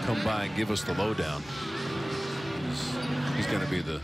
come by and give us the lowdown. He's, he's going to be the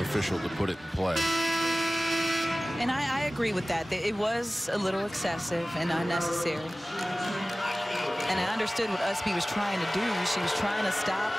official to put it in play. And I, I, agree with that. It was a little excessive and unnecessary. And I understood what Ustby was trying to do. She was trying to stop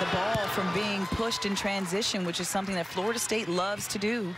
the ball from being pushed in transition, which is something that Florida State loves to do.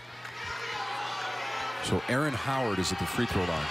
So Erin Howard is at the free throw line.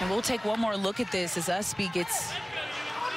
And we'll take one more look at this as Ustby gets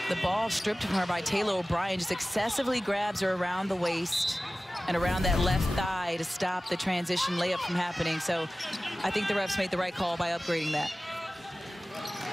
the ball stripped from her by Taylor O'Brien. Just excessively grabs her around the waist and around that left thigh to stop the transition layup from happening. So I think the refs made the right call by upgrading that.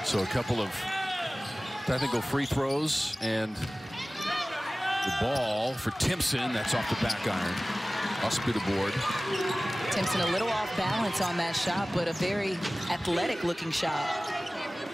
So a couple of technical free throws and the ball for Timpson. That's off the back iron. Ustby the board. Timpson a little off balance on that shot, but a very athletic looking shot.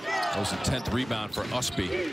That was the 10th rebound for Ustby.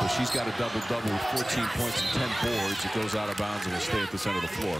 So she's got a double-double with 14 points and 10 boards. It goes out of bounds and will stay at the center of the floor.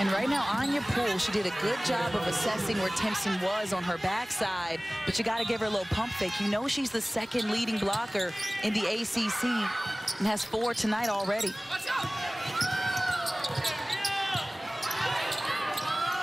And right now, Anya Poole, she did a good job of assessing where Timpson was on her backside, but you got to give her a little pump fake. You know she's the second leading blocker in the ACC and has four tonight already.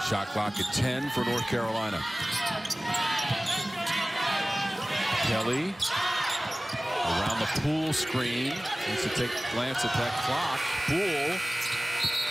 Shot clock at 10 for North Carolina. Kelly the Poole screen. Needs to take a glance at that clock. Poole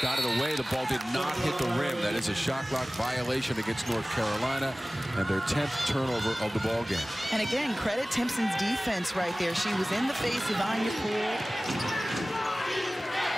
got it away. The ball did not hit the rim. That is a shot clock violation against North Carolina and their 10th turnover of the ball game. And again, credit Timpson's defense right there. She was in the face of Anya Poole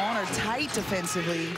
on her tight defensively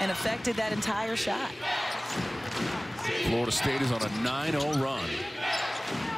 and affected that entire shot. Florida State is on a 9-0 run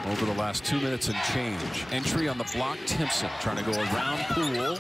over the last two minutes and change. Entry on the block, Timpson trying to go around Poole.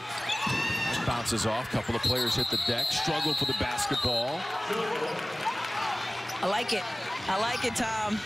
Bounces off. Couple of players hit the deck. Struggle for the basketball. I like it. I like it, Tom.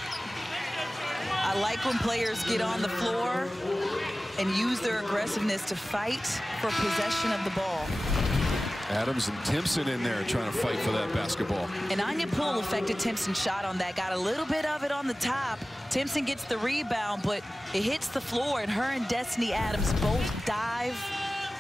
I like when players get on the floor and use their aggressiveness to fight for possession of the ball. Adams and Timpson in there trying to fight for that basketball. And Anya Poole affected Timpson's shot on that. Got a little bit of it on the top. Timpson gets the rebound, but it hits the floor, and her and Destiny Adams both dive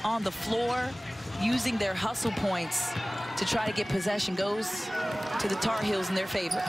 on the floor using their hustle points to try to get possession. Goes to the Tar Heels in their favor.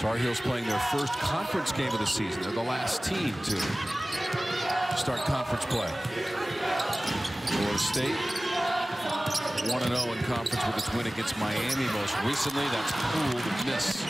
Tar Heels playing their first conference game of the season. They're the last team to start conference play. Florida State 1-0 in conference with its win against Miami most recently. That's cool to miss.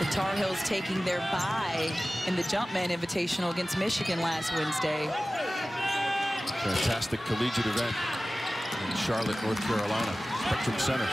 The Tar Heels taking their bye in the Jumpman Invitational against Michigan last Wednesday. Fantastic collegiate event in Charlotte, North Carolina, Spectrum Center.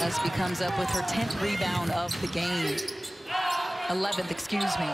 Ustby comes up with her 10th rebound of the game. 11th, excuse me.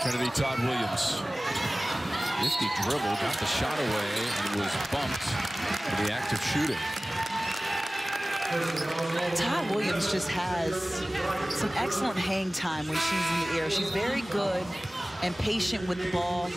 Kennedy Todd Williams. Nifty dribble, got the shot away, and was bumped for the act of shooting. Todd Williams just has some excellent hang time when she's in the air. She's very good and patient with the ball.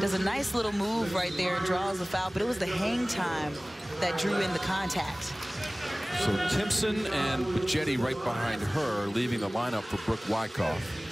Does a nice little move right there and draws the foul, but it was the hang time that drew in the contact. So Timpson and Bejedi right behind her, leaving the lineup for Brooke Wyckoff.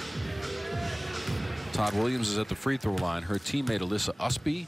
Todd Williams is at the free throw line. Her teammate Alyssa Ustby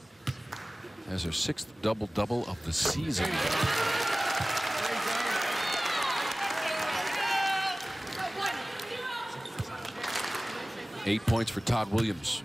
has her sixth double-double of the season. Eight points for Todd Williams.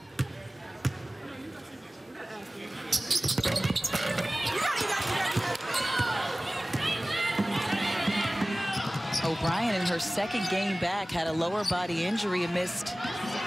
O'Brien in her second game back had a lower body injury and missed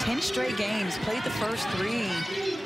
10 straight games, played the first three,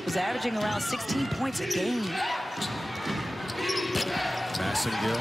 was averaging around 16 points a game. Massengill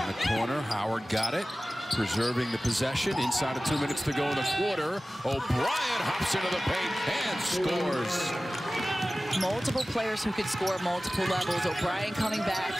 in the corner. Howard got it preserving the possession inside of two minutes to go in the quarter. O'Brien hops into the paint and scores. Multiple players who could score at multiple levels. O'Brien coming back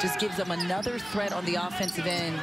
just gives them another threat on the offensive end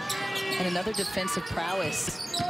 and another defensive prowess.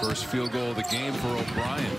First field goal of the game for O'Brien.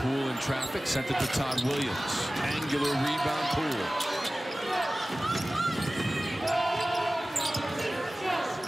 Poole in traffic, sent it to Todd Williams. Angular rebound, Poole.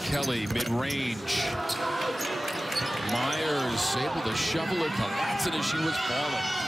Kelly mid-range. Myers able to shovel it to Latson as she was falling.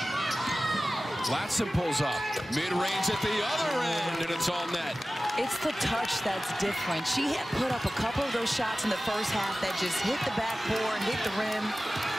Latson pulls up. Mid-range at the other end, and it's all net. It's the touch that's different. She had put up a couple of those shots in the first half that just hit the backboard, hit the rim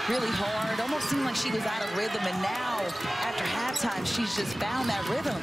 really hard. Almost seemed like she was out of rhythm. And now, after halftime, she's just found that rhythm.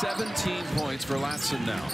17 points for Latson now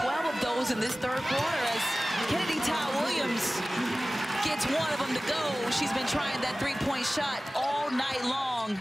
12 of those in this third quarter as Kennedy Todd Williams gets one of them to go. She's been trying that three-point shot all night long.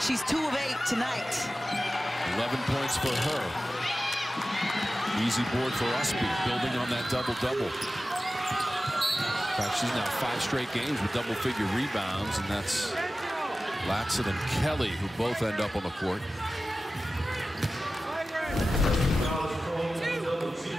She's two of eight tonight. 11 points for her. Easy board for Ustby, building on that double-double. In fact, she's now five straight games with double-figure rebounds, and that's Latson and Kelly who both end up on the court.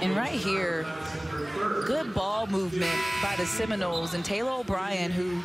And right here, good ball movement by the Seminoles. And Taylor O'Brien, who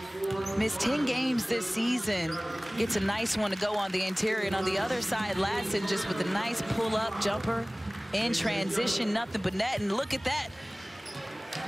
missed 10 games this season, gets a nice one to go on the interior. And on the other side, Latson just with a nice pull-up jumper in transition, nothing but net. And look at that.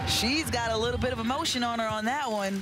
She's got a little bit of emotion on her on that one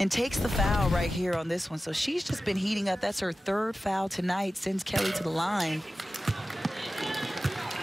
and takes the foul right here on this one. So she's just been heating up. That's her third foul tonight, sends Kelly to the line.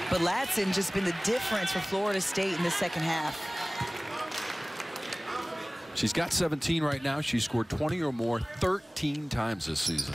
But Latson just been the difference for Florida State in the second half. She's got 17 right now. She scored 20 or more 13 times this season.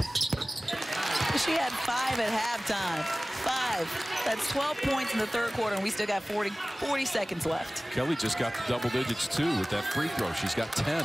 She had five at halftime. Five. That's 12 points in the third quarter, and we still got 40, 40 seconds left. Kelly just got the double digits, too, with that free throw. She's got 10.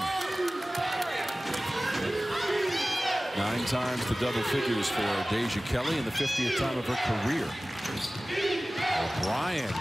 Nine times the double figures for Deja Kelly in the 50th time of her career. O'Brien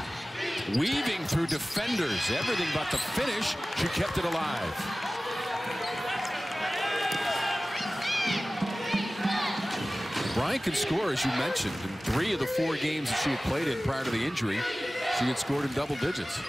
weaving through defenders. Everything but the finish. She kept it alive. Bryant can score, as you mentioned. In three of the four games that she had played in prior to the injury, she had scored in double digits.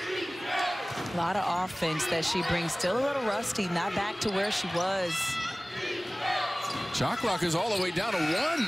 A lot of offense that she brings. Still a little rusty, not back to where she was. Shot clock is all the way down to one.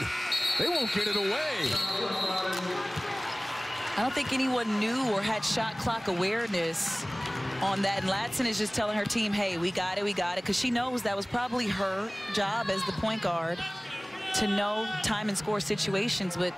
They won't get it away. I don't think anyone knew or had shot clock awareness on that. And Latson is just telling her team, hey, we got it, we got it. Because she knows that was probably her job as the point guard to know time and score situations. But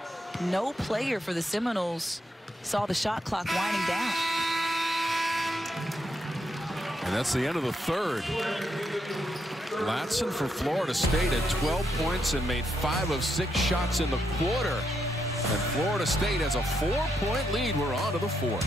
no player for the Seminoles saw the shot clock winding down. And that's the end of the third. Latson for Florida State at 12 points and made five of six shots in the quarter. And Florida State has a four-point lead. We're on to the fourth.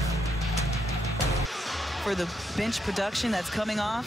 For the bench production that's coming off.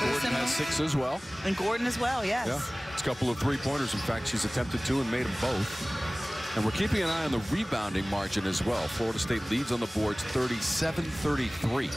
Gordon has six as well. And Gordon as well, yes. Yeah, it's a couple of three-pointers. In fact, she's attempted two and made them both. And we're keeping an eye on the rebounding margin as well. Florida State leads on the boards 37-33.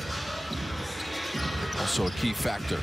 Also a key factor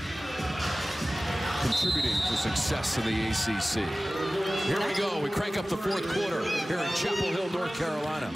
contributing to success in the ACC. Here we go. We crank up the fourth quarter here in Chapel Hill, North Carolina.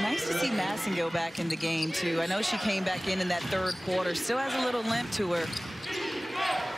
Nice to see Massengill back in the game, too. I know she came back in in that third quarter. Still has a little limp to her.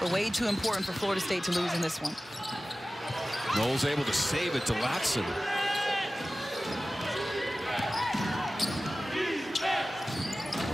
But way too important for Florida State to lose in this one. Noles able to save it to Latson.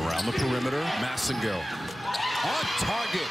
Around the perimeter, Massengill. On target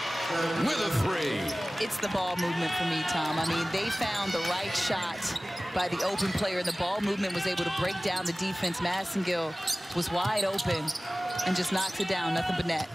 with a three. It's the ball movement for me, Tom. I mean, they found the right shot by the open player, and the ball movement was able to break down the defense. Massengill was wide open and just knocks it down, nothing but net.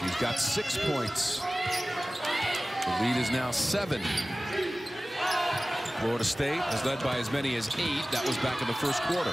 She's got six points. The lead is now seven. Florida State has led by as many as eight. That was back in the first quarter.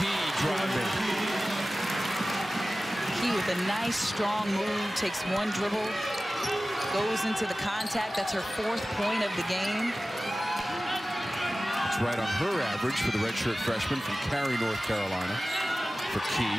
Key driving. Key with a nice, strong move, takes one dribble, goes into the contact. That's her fourth point of the game. It's right on her average for the redshirt freshman from Cary, North Carolina, for Key.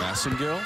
Massengill.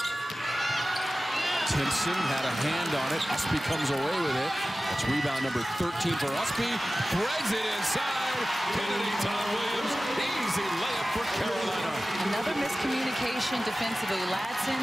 Timpson had a hand on it. Ustby comes away with it. That's rebound number 13 for Ustby. Threads it inside. Kennedy Todd Williams. Easy layup for Carolina. Another miscommunication defensively. Latson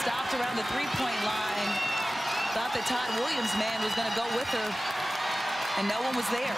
stopped around the three-point line. Thought that Todd Williams' man was going to go with her, and no one was there.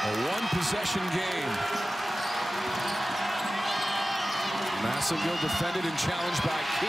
A one-possession game. Massengill defended and challenged by Key,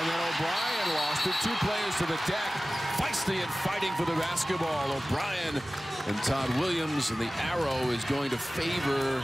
and then O'Brien lost it. Two players to the deck, feisty and fighting for the basketball. O'Brien and Todd Williams, and the arrow is going to favor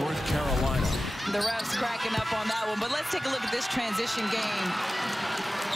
North Carolina. The refs cracking up on that one, but let's take a look at this transition game.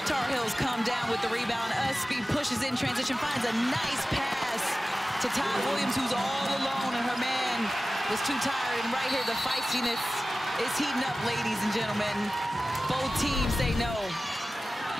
Tar Heels come down with the rebound. Ustby pushes in transition, finds a nice pass to Todd Williams, who's all alone, and her man was too tired. And right here, the feistiness is heating up, ladies and gentlemen. Both teams say no.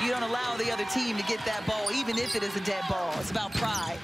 You don't allow the other team to get that ball, even if it is a dead ball. It's about pride.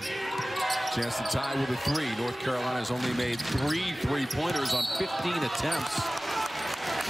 Chance to tie with a three. North Carolina has only made three three-pointers on 15 attempts.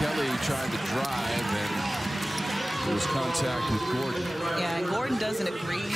Kelly tried to drive, and there was contact with Gordon. Yeah, and Gordon doesn't agree.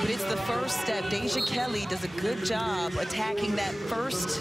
But it's the first step. Deja Kelly does a good job attacking that first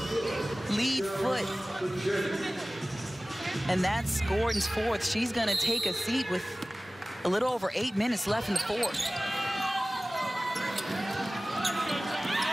lead foot. And that's Gordon's fourth. She's going to take a seat with a little over eight minutes left in the fourth.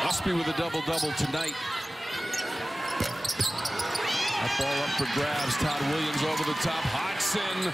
Ustby with a double-double tonight. That ball up for grabs. Todd Williams over the top. Hodgson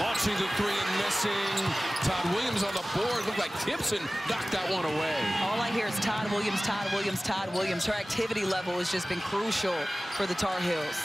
launching the three and missing. Todd Williams on the board. Looked like Timpson knocked that one away. All I hear is Todd Williams, Todd Williams, Todd Williams. Her activity level has just been crucial for the Tar Heels.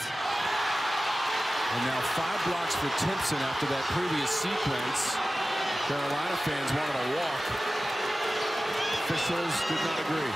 And now five blocks for Timpson after that previous sequence. Carolina fans wanted a walk. Officials did not agree.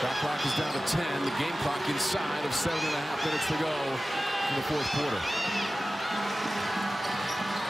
Shot clock is down to 10. The game clock inside of seven and a half minutes to go in the fourth quarter.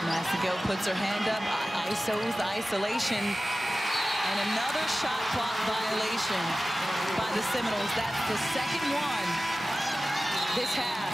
Massengill puts her hand up, ISOs the isolation, and another shot clock violation by the Seminoles. That's the second one this half.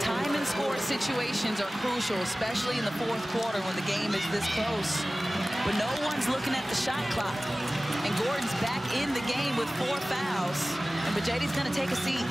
Time and score situations are crucial, especially in the fourth quarter when the game is this close. But no one's looking at the shot clock. And Gordon's back in the game with four fouls. And Bejedi's going to take a seat.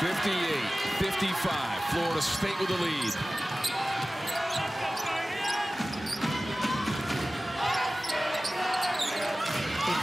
Fifty-eight, fifty-five. Florida State with the lead.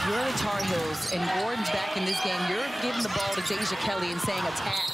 You're the Tar Heels and Gordon's back in this game, you're giving the ball to Deja Kelly and saying attack.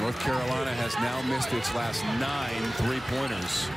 North Carolina has now missed its last nine three-pointers.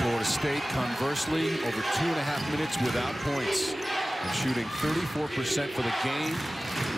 Florida State, conversely, over two and a half minutes without points. And shooting 34% for the game,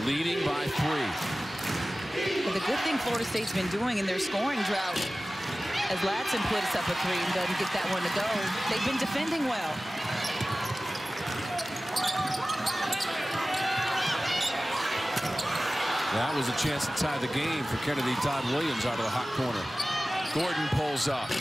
leading by three. Good thing Florida State's been doing in their scoring drought, as Latson puts up a three and doesn't get that one to go, they've been defending well. That was a chance to tie the game for Kennedy Todd Williams out of the hot corner. Gordon pulls up.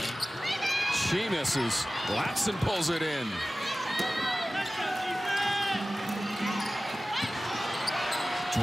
She misses. Latson pulls it in.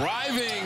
Driving.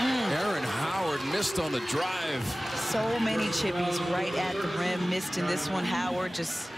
Erin Howard missed on the drive. So many chippies right at the rim. Missed in this one. Howard just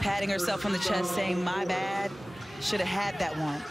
patting herself on the chest saying, my bad. Should have had that one.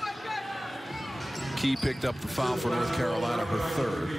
Key picked up the foul for North Carolina, her third.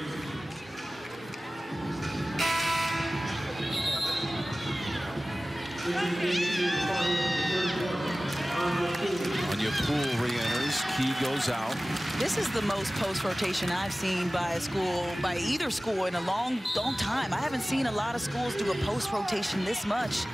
Anya Poole re-enters. Key goes out. This is the most post rotation I've seen by a school, by either school in a long, long time. I haven't seen a lot of schools do a post rotation this much,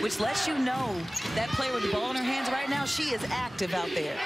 which lets you know that player with the ball in her hands right now, she is active out there.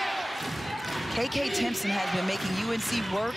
KK Timpson has been making UNC work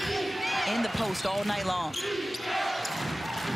in the post all night long.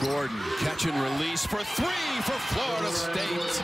Gordon catch and release for three for Florida State.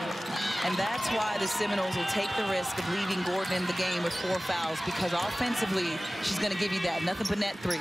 And that's why the Seminoles will take the risk of leaving Gordon in the game with four fouls because offensively, she's going to give you that. Nothing but net three.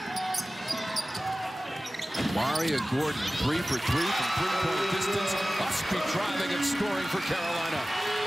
Maria Gordon, three for three from three-point distance. Ustby driving and scoring for Carolina.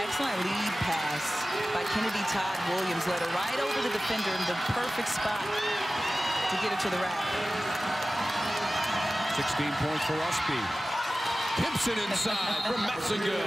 Excellent lead pass by Kennedy Todd Williams. Led her right over the defender in the perfect spot to get her to the rack. 16 points for Ustby. Timpson inside from Mexico.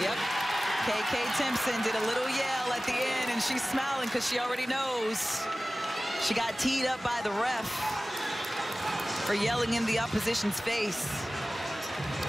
Yep. KK Timpson did a little yell at the end, and she's smiling because she already knows. She got teed up by the ref for yelling in the opposition's face.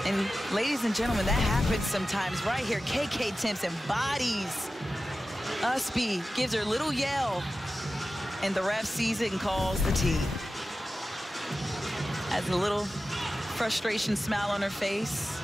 And ladies and gentlemen, that happens sometimes right here. KK Timpson bodies Ustby, gives her a little yell, and the ref sees it and calls the tee. As a little frustration smile on her face.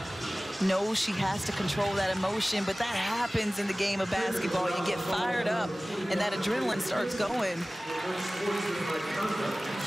Knows she has to control that emotion, but that happens in the game of basketball. You get fired up, and that adrenaline starts going.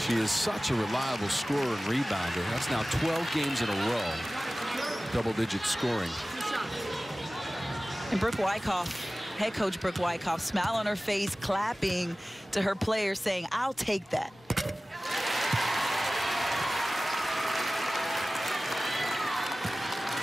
She is such a reliable scorer and rebounder. That's now 12 games in a row. Double-digit scoring. And Brooke Wyckoff, head coach Brooke Wyckoff, smile on her face, clapping to her players, saying, I'll take that.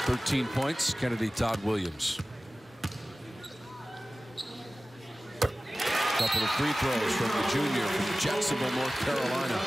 13 points, Kennedy Todd Williams. Couple of free throws from the junior from Jacksonville, North Carolina.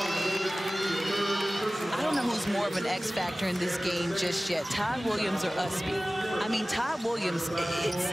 I don't know who's more of an X factor in this game just yet, Todd Williams or Ustby. I mean, Todd Williams, it's,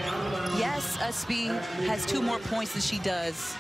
yes, Ustby has two more points than she does,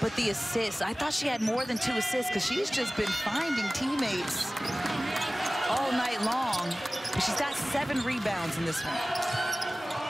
but the assists, I thought she had more than two assists because she's just been finding teammates all night long. But she's got seven rebounds in this one.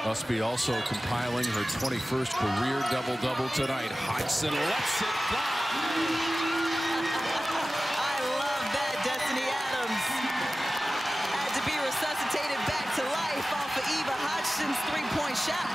Must be also compiling her 21st career double-double tonight. Hodgson lets it fly. I love that, Destiny Adams. Had to be resuscitated back to life off of Eva Hodgson's three-point shot.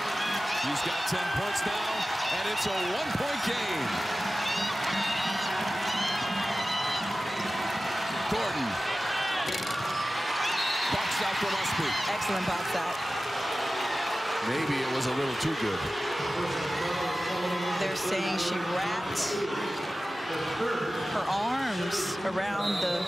She's got 10 points now, and it's a one-point game. Gordon. Out from. Excellent box out. Maybe it was a little too good. They're saying she wrapped her arms around the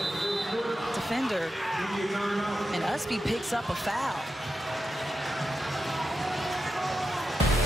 defender, and Ustby picks up a foul.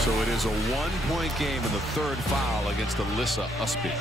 So it is a one-point game in the third foul against Alyssa Ustby.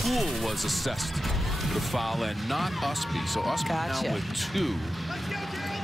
Poole was assessed for the foul and not Ustby. So Ustby Gotcha. now with two,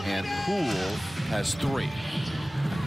and Poole has three.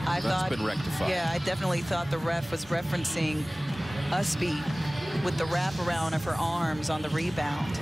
I That's thought, been rectified. Yeah, I definitely thought the ref was referencing Ustby with the wraparound of her arms on the rebound.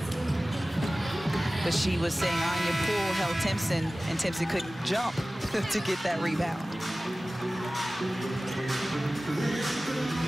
But she was saying Anya Poole held Timpson, and Timpson couldn't jump to get that rebound.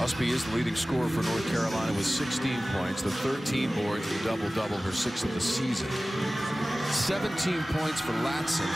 Ustby is the leading scorer for North Carolina with 16 points, the 13 boards, the double-double, her sixth of the season. 17 points for Latson.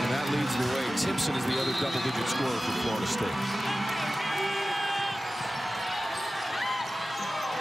And that leads the way. Timpson is the other double-digit scorer for Florida State.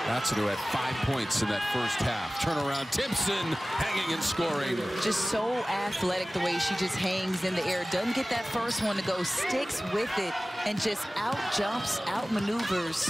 Latson who had five points in that first half. Turnaround, Timpson hanging and scoring. Just so athletic the way she just hangs in the air. Doesn't get that first one to go, sticks with it, and just out jumps, out maneuvers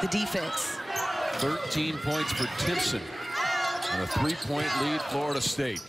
the defense. 13 points for Timpson. And a three-point lead, Florida State.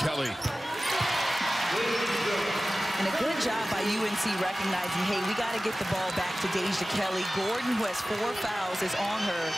Kelly. And a good job by UNC recognizing, hey, we got to get the ball back to Deja Kelly. Gordon, who has four fouls, is on her.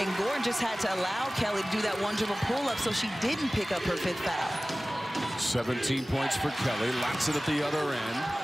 And Gordon just had to allow Kelly to do that one dribble pull-up so she didn't pick up her fifth foul. 17 points for Kelly. Locks it at the other end.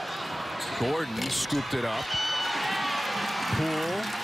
Gordon scooped it up. Poole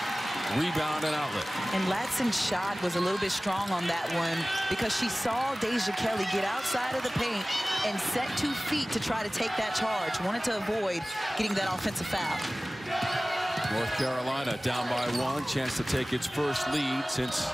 Rebound and outlet. And Latson's shot was a little bit strong on that one because she saw Deja Kelly get outside of the paint and set two feet to try to take that charge. Wanted to avoid getting that offensive foul. North Carolina down by one. Chance to take its first lead since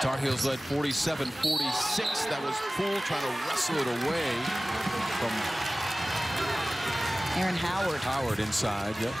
Tar Heels led 47-46. That was Poole trying to wrestle it away from Erin Howard. Howard inside. Yep.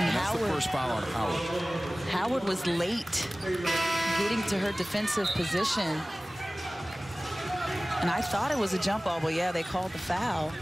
And that's the first foul on Howard. Howard was late getting to her defensive position. And I thought it was a jump ball, but yeah, they called the foul.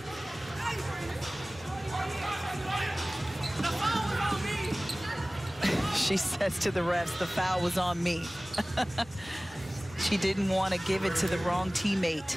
she says to the refs, the foul was on me. she didn't want to give it to the wrong teammate.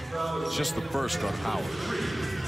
Just the first on Howard.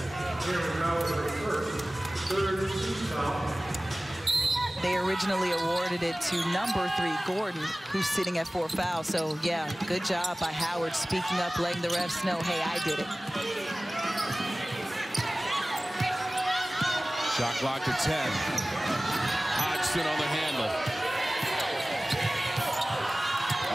They originally awarded it to number three, Gordon, who's sitting at four fouls. So, yeah, good job by Howard speaking up, letting the refs know, hey, I did it. Shot clock to 10. Hodgson on the handle.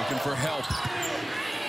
Looking for help.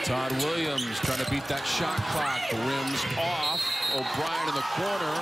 Todd Williams trying to beat that shot clock. The rim's off. O'Brien in the corner.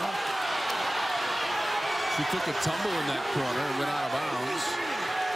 She took a tumble in that corner and went out of bounds.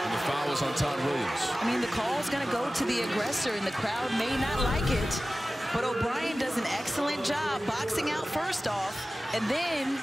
And the foul was on Todd Williams. I mean, the call is going to go to the aggressor, and the crowd may not like it. But O'Brien does an excellent job boxing out first off, and then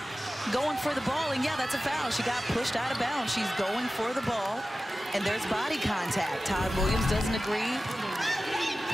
going for the ball. And, yeah, that's a foul. She got pushed out of bounds. She's going for the ball, and there's body contact. Todd Williams doesn't agree,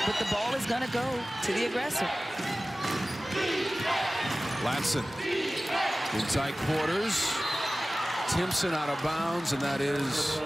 but the ball is going to go to the aggressor. Latson tight quarters. Timpson out of bounds, and that is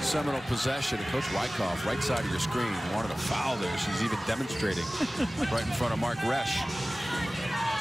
Seminole possession. And Coach Wyckoff, right side of your screen, wanted a foul there. She's even demonstrating right in front of Mark Resch.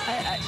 I,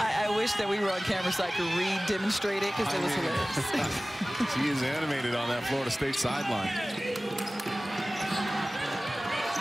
I, I, wish that we were on camera so I could re-demonstrate it because it was mean, hilarious. she is animated on that Florida State sideline.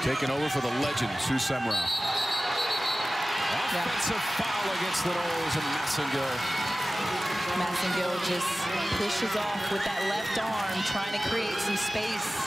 Taking over for the legend, Sue Semrau. Offensive yeah. foul against the Noles and Massengill. Massengill just pushes off with that left arm, trying to create some space.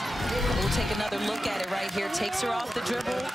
We'll take another look at it right here. Takes her off the dribble,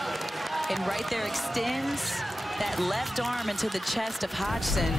and right there extends that left arm into the chest of Hodgson.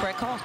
Correct call.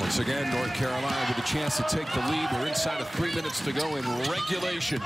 Once again, North Carolina with a chance to take the lead. We're inside of three minutes to go in regulation.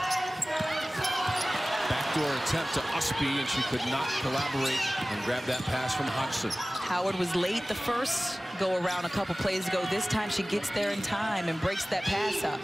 Backdoor attempt to Ustby, and she could not collaborate and grab that pass from Hodgson. Howard was late the first go around a couple plays ago. This time she gets there in time and breaks that pass up.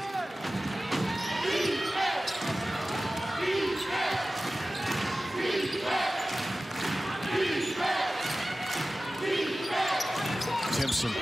Timpson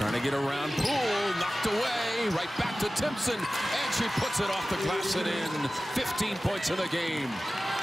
trying to get around Poole, knocked away, right back to Timpson, and she puts it off the glass and in. 15 points in the game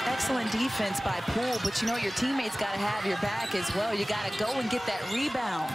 excellent defense by Poole, but you know your teammates got to have your back as well. You got to go and get that rebound.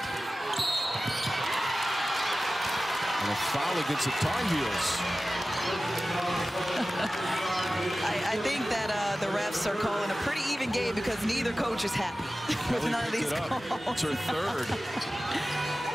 And a foul against the Tar Heels. I, I, think that uh, the refs are calling a pretty even game because neither coach is happy with none of these calls. It's her third.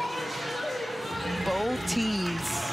Both teams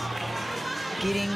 getting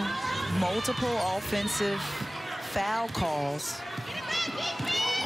multiple offensive foul calls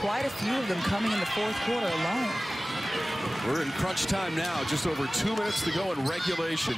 quite a few of them coming in the fourth quarter alone. We're in crunch time now, just over two minutes to go in regulation.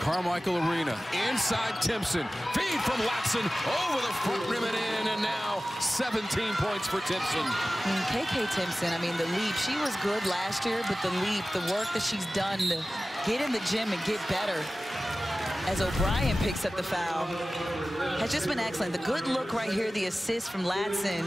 Carmichael Arena, inside Timpson, feed from Latson, over the front rim and in, and now 17 points for Timpson. And KK Timpson, I mean, the leap, she was good last year, but the leap, the work that she's done to get in the gym and get better as O'Brien picks up the foul. Has just been excellent. The good look right here, the assist from Latson.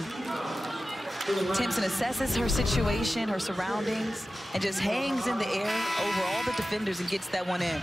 Timpson assesses her situation, her surroundings, and just hangs in the air over all the defenders and gets that one in.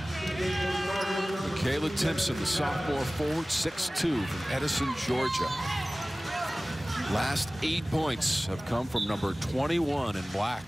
Kayla Timpson, the sophomore forward, 6'2", from Edison, Georgia. Last eight points have come from number 21 in black.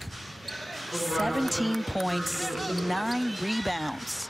17 points, nine rebounds,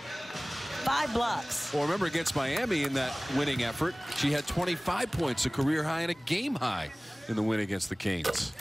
five blocks. Well, remember against Miami in that winning effort, she had 25 points, a career high and a game high in the win against the Canes.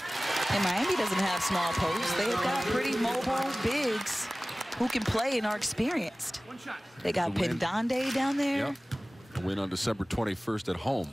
And Miami doesn't have small posts. They've got pretty mobile bigs who can play and are experienced. They got Pendande down there. Yep. A win on December 21st at home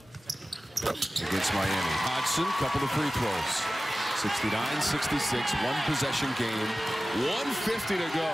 against Miami. Hodgson, couple of free throws. 69-66, one possession game, 150 to go.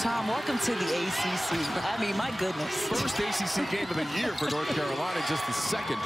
Tom, welcome to the ACC. I mean, my goodness. First ACC game of the year for North Carolina, just the second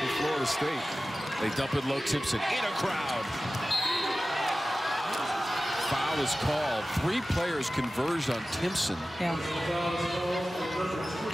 in Florida State. They dump it low, Timpson in a crowd. Foul is called. Three players converged on Timpson. Yeah.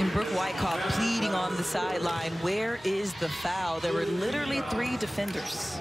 And Brooke Wyckoff pleading on the sideline. Where is the foul? There were literally three defenders.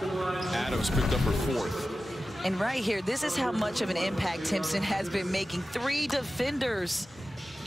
Adams picked up her fourth. And right here, this is how much of an impact Timpson has been making. Three defenders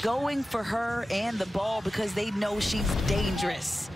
going for her and the ball because they know she's dangerous.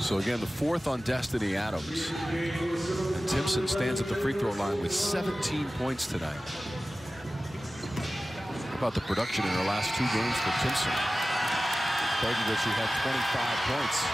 So again, the fourth on Destiny Adams. And Timpson stands at the free throw line with 17 points tonight. About the production in her last two games for Timpson? Told you that she had 25 points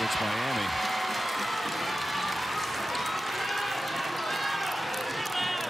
against Miami.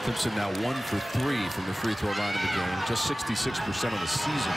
Timpson now one for three from the free throw line of the game. Just 66% of the season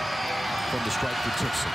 from the strike for Timpson.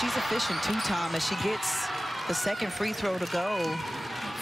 She's efficient too, Tom, as she gets the second free throw to go.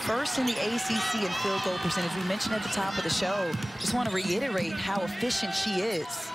First in the ACC in field goal percentage. We mentioned at the top of the show. Just want to reiterate how efficient she is.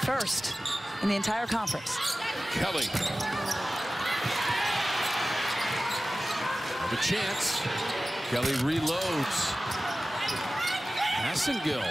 First in the entire conference. Kelly. Have a chance. Kelly reloads. Massengill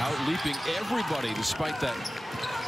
out leaping everybody despite that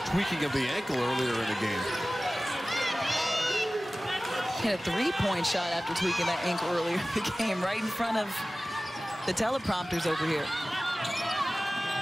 tweaking of the ankle earlier in the game. Hit a three-point shot after tweaking that ankle earlier in the game, right in front of the teleprompters over here.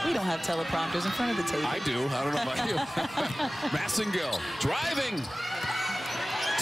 We don't have teleprompters in front of the table. I do. I don't know about you. Massengill driving.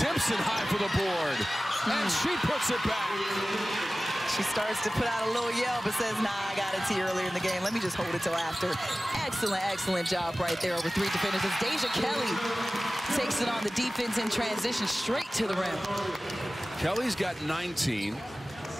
Timpson high for the board. And she puts it back. She starts to put out a little yell, but says, nah, I got it to earlier in the game. Let me just hold it till after. Excellent, excellent job right there over three defenders. As Deja Kelly takes it on the defense in transition straight to the rim. Kelly's got 19.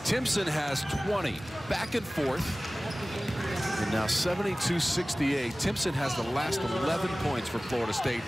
Timpson has 20. Back and forth. And now 72-68. Timpson has the last 11 points for Florida State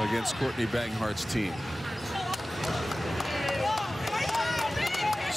against Courtney Banghart's team.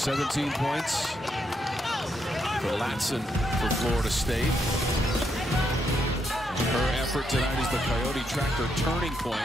17 points for Latson for Florida State. Her effort tonight is the Coyote Tractor turning point.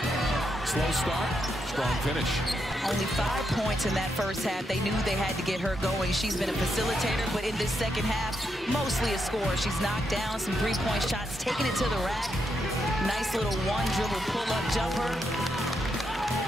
Slow start, strong finish. Only five points in that first half. They knew they had to get her going. She's been a facilitator, but in this second half, mostly a scorer. She's knocked down some three-point shots, taking it to the rack. Nice little one dribble pull-up jumper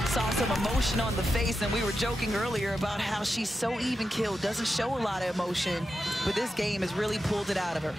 saw some emotion on the face, and we were joking earlier about how she's so even-killed, doesn't show a lot of emotion, but this game has really pulled it out of her.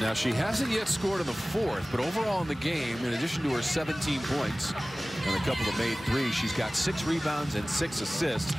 Now, she hasn't yet scored in the fourth, but overall in the game, in addition to her 17 points and a couple of made threes, she's got six rebounds and six assists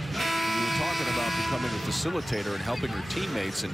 talking about becoming a facilitator and helping her teammates, and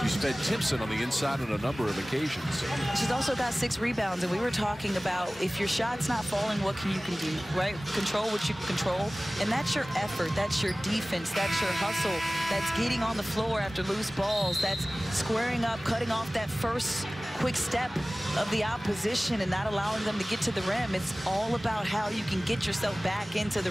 she's fed Timpson on the inside on a number of occasions. She's also got six rebounds, and we were talking about if your shot's not falling, what can you can do, right? Control what you can control, and that's your effort, that's your defense, that's your hustle, that's getting on the floor after loose balls, that's squaring up, cutting off that first quick step of the opposition and not allowing them to get to the rim. It's all about how you can get yourself back into the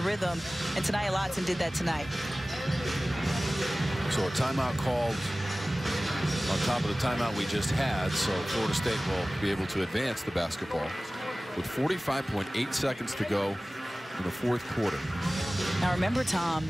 rhythm. And Ta'Niya Latson did that tonight. So a timeout called on top of the timeout we just had. So Florida State will be able to advance the basketball with 45.8 seconds to go in the fourth quarter. Now remember, Tom,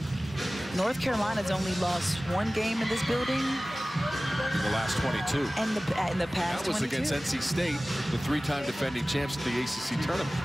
North Carolina's only lost one game in this building. In the last 22. And the, uh, in the past That was 22. against NC State, the three-time defending champs at the ACC tournament.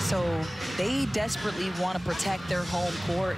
So they desperately want to protect their home court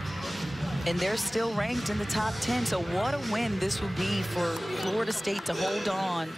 and they're still ranked in the top 10. So what a win this would be for Florida State to hold on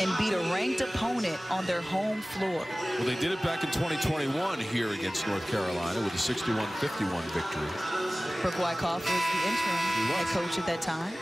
and beat a ranked opponent on their home floor. Well, they did it back in 2021 here against North Carolina with a 61-51 victory. Brooke Wyckoff was the interim head coach at that time.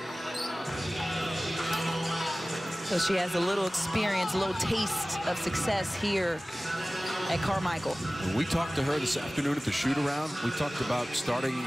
So she has a little experience, a little taste of success here at Carmichael. When we talked to her this afternoon at the shoot-around, we talked about starting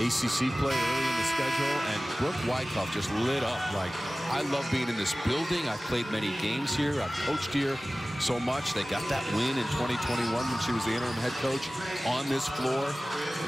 ACC play early in the schedule, and Brooke Wyckoff just lit up like, I love being in this building. I've played many games here. I've coached here so much. They got that win in 2021 when she was the interim head coach on this floor.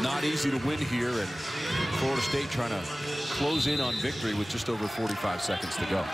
Not easy to win here, and Florida State trying to close in on victory with just over 45 seconds to go.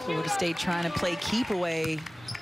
Florida State trying to play keep away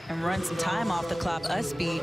and run some time off the clock. Ustby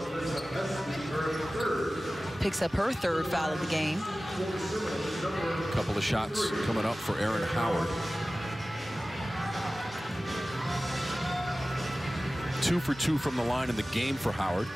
picks up her third foul of the game. A couple of shots coming up for Erin Howard. Two for two from the line in the game for Howard.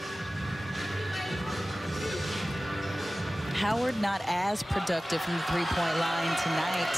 Howard not as productive from the three-point line tonight.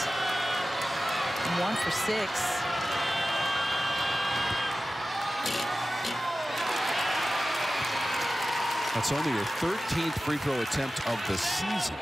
One for six. That's only her 13th free throw attempt of the season.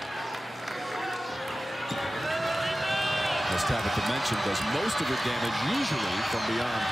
As Tabitha mentioned, does most of her damage usually from beyond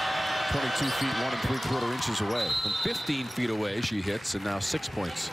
22 feet, one and three quarter inches away. From 15 feet away, she hits, and now six points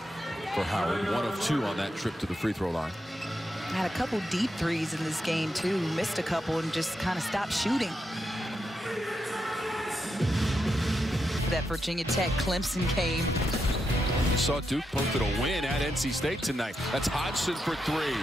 for Howard. One of two on that trip to the free throw line. Had a couple deep threes in this game, too. Missed a couple and just kind of stopped shooting. That Virginia Tech Clemson game saw Duke posted a win at NC State tonight. That's Hodgson for three.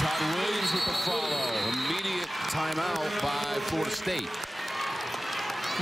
Todd Williams with the follow. Immediate timeout by Florida State.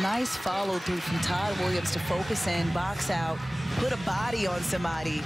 Nice follow through from Todd Williams to focus in, box out, put a body on somebody,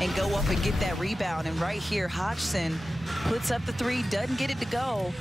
and go up and get that rebound. And right here, Hodgson puts up the three, doesn't get it to go.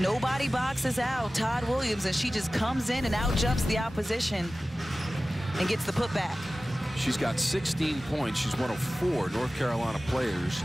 Nobody boxes out Todd Williams, and she just comes in and out jumps the opposition and gets the putback. She's got 16 points. She's one of four North Carolina players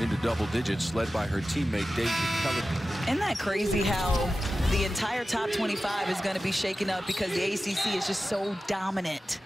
into double digits, led by her teammate Deja Kelly. Isn't that crazy how the entire top 25 is going to be shaken up because the ACC is just so dominant?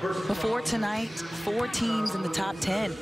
Before tonight, four teams in the top 10.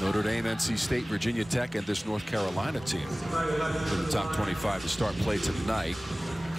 Notre Dame, NC State, Virginia Tech, and this North Carolina team in the top 25 to start play tonight.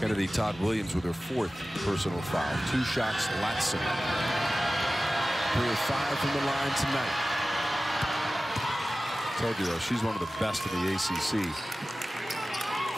Kennedy Todd Williams with her fourth personal foul. Two shots, Latson. Three or five from the line tonight. Told you though, she's one of the best in the ACC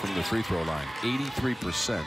from the free throw line. 83%.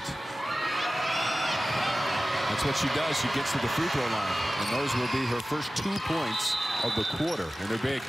That's what she does. She gets to the free throw line. And those will be her first two points of the quarter. And they're big.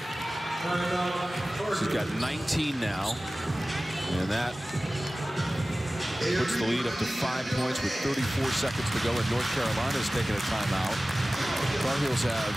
She's got 19 now. And that puts the lead up to five points with 34 seconds to go, and North Carolina's taking a timeout. Tar Heels have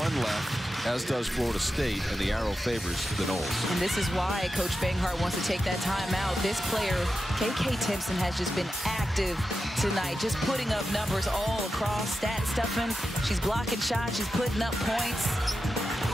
one left, as does Florida State, and the arrow favors the Noles. And this is why Coach Banghart wants to take that timeout. This player, KK Timpson, has just been active tonight, just putting up numbers all across, stat stuffing. She's blocking shots, she's putting up points.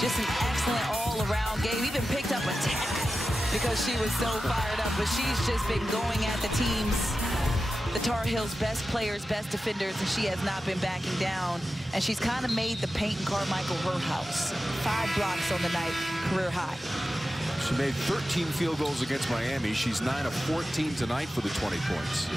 Just an excellent all-around game. Even picked up a tech because she was so fired up. But she's just been going at the teams, the Tar Heels' best players, best defenders, and she has not been backing down. And she's kind of made the Peyton Carmichael her house. Five blocks on the night, career high. She made 13 field goals against Miami. She's 9 of 14 tonight for the 20 points.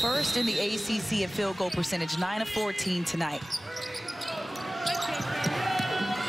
First in the ACC in field goal percentage, 9 of 14 tonight.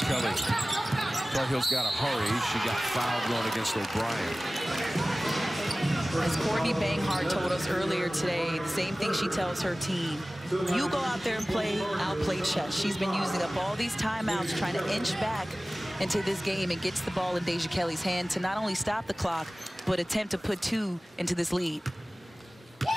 Kelly Tar Heels got to hurry. She got fouled going against O'Brien. As Courtney Banghart told us earlier today, the same thing she tells her team. You go out there and play, I'll play chess. She's been using up all these timeouts trying to inch back into this game and gets the ball in Deja Kelly's hand to not only stop the clock, but attempt to put two into this lead. 20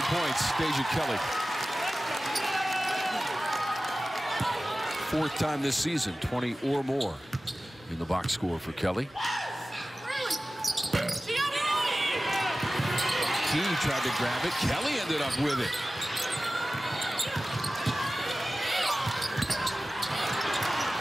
points, Deja Kelly. Fourth time this season, 20 or more in the box score for Kelly. Key tried to grab it. Kelly ended up with it.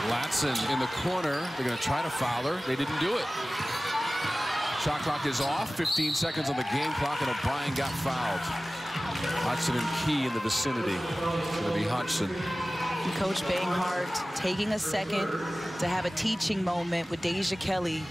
Latson in the corner. They're going to try to foul her. They didn't do it. Shot clock is off. 15 seconds on the game clock, and O'Brien got fouled. Hodgson and Key in the vicinity. It's going to be Hodgson. Coach Banghart taking a second to have a teaching moment with Deja Kelly.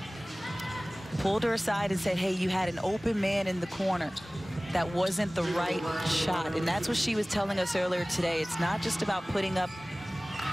Pulled her aside and said, hey, you had an open man in the corner. That wasn't the right shot. And that's what she was telling us earlier today. It's not just about putting up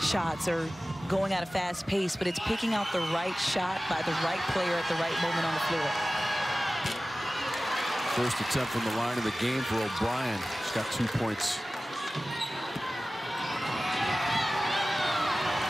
shots or going at a fast pace, but it's picking out the right shot by the right player at the right moment on the floor. First attempt from the line of the game for O'Brien. She's got two points.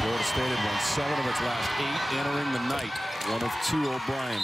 Florida State had won seven of its last eight entering the night. One of two O'Brien.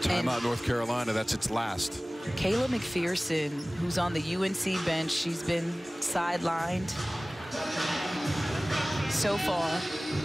Timeout North Carolina. That's its last. Kayla McPherson, who's on the UNC bench, she's been sidelined so far.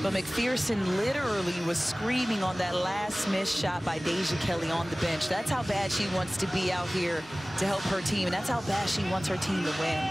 But McPherson literally was screaming on that last missed shot by Deja Kelly on the bench. That's how bad she wants to be out here to help her team. And that's how bad she wants her team to win.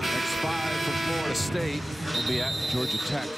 Next five for Florida State will be at Georgia Tech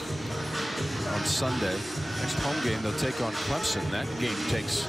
on Sunday. Next home game, they'll take on Clemson. That game takes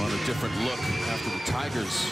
on a different look after the Tigers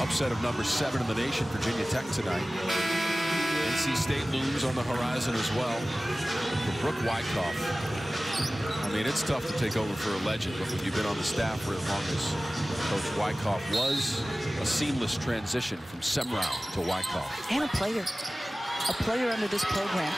upset of number seven in the nation, Virginia Tech tonight. NC State looms on the horizon as well for Brooke Wyckoff. I mean, it's tough to take over for a legend, but when you've been on the staff for as long as Coach Wyckoff was, a seamless transition from Semrau to Wyckoff. And a player. A player under this program.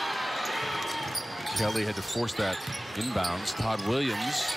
Kelly had to force that inbounds. Todd Williams.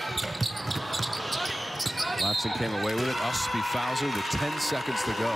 Latson came away with it. Ustby fouls her with 10 seconds to go.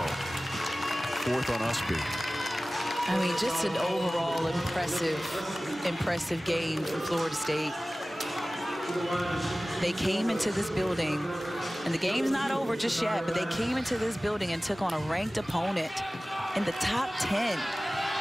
Fourth on Ustby. I mean, just an overall impressive, impressive game from Florida State. They came into this building, and the game's not over just yet, but they came into this building and took on a ranked opponent in the top 10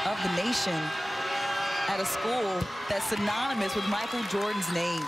of the nation at a school that's synonymous with Michael Jordan's name.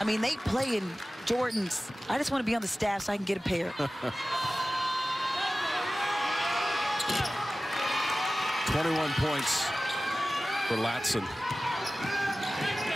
I mean, they play in Jordan's. I just want to be on the staff so I can get a pair. 21 points for Latson.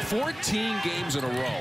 14 games in a row,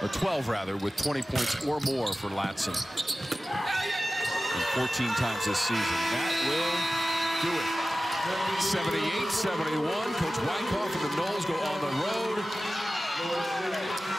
or 12 rather, with 20 points or more for Latson. And 14 times this season. That will do it. 78-71. Coach Wyckoff and the Noles go on the road.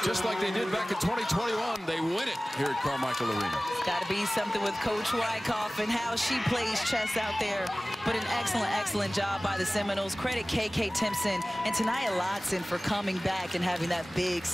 Just like they did back in 2021, they win it here at Carmichael Arena. It's got to be something with Coach Wyckoff and how she plays chess out there. But an excellent, excellent job by the Seminoles. Credit KK Timpson and Ta'Niya Latson for coming back and having that big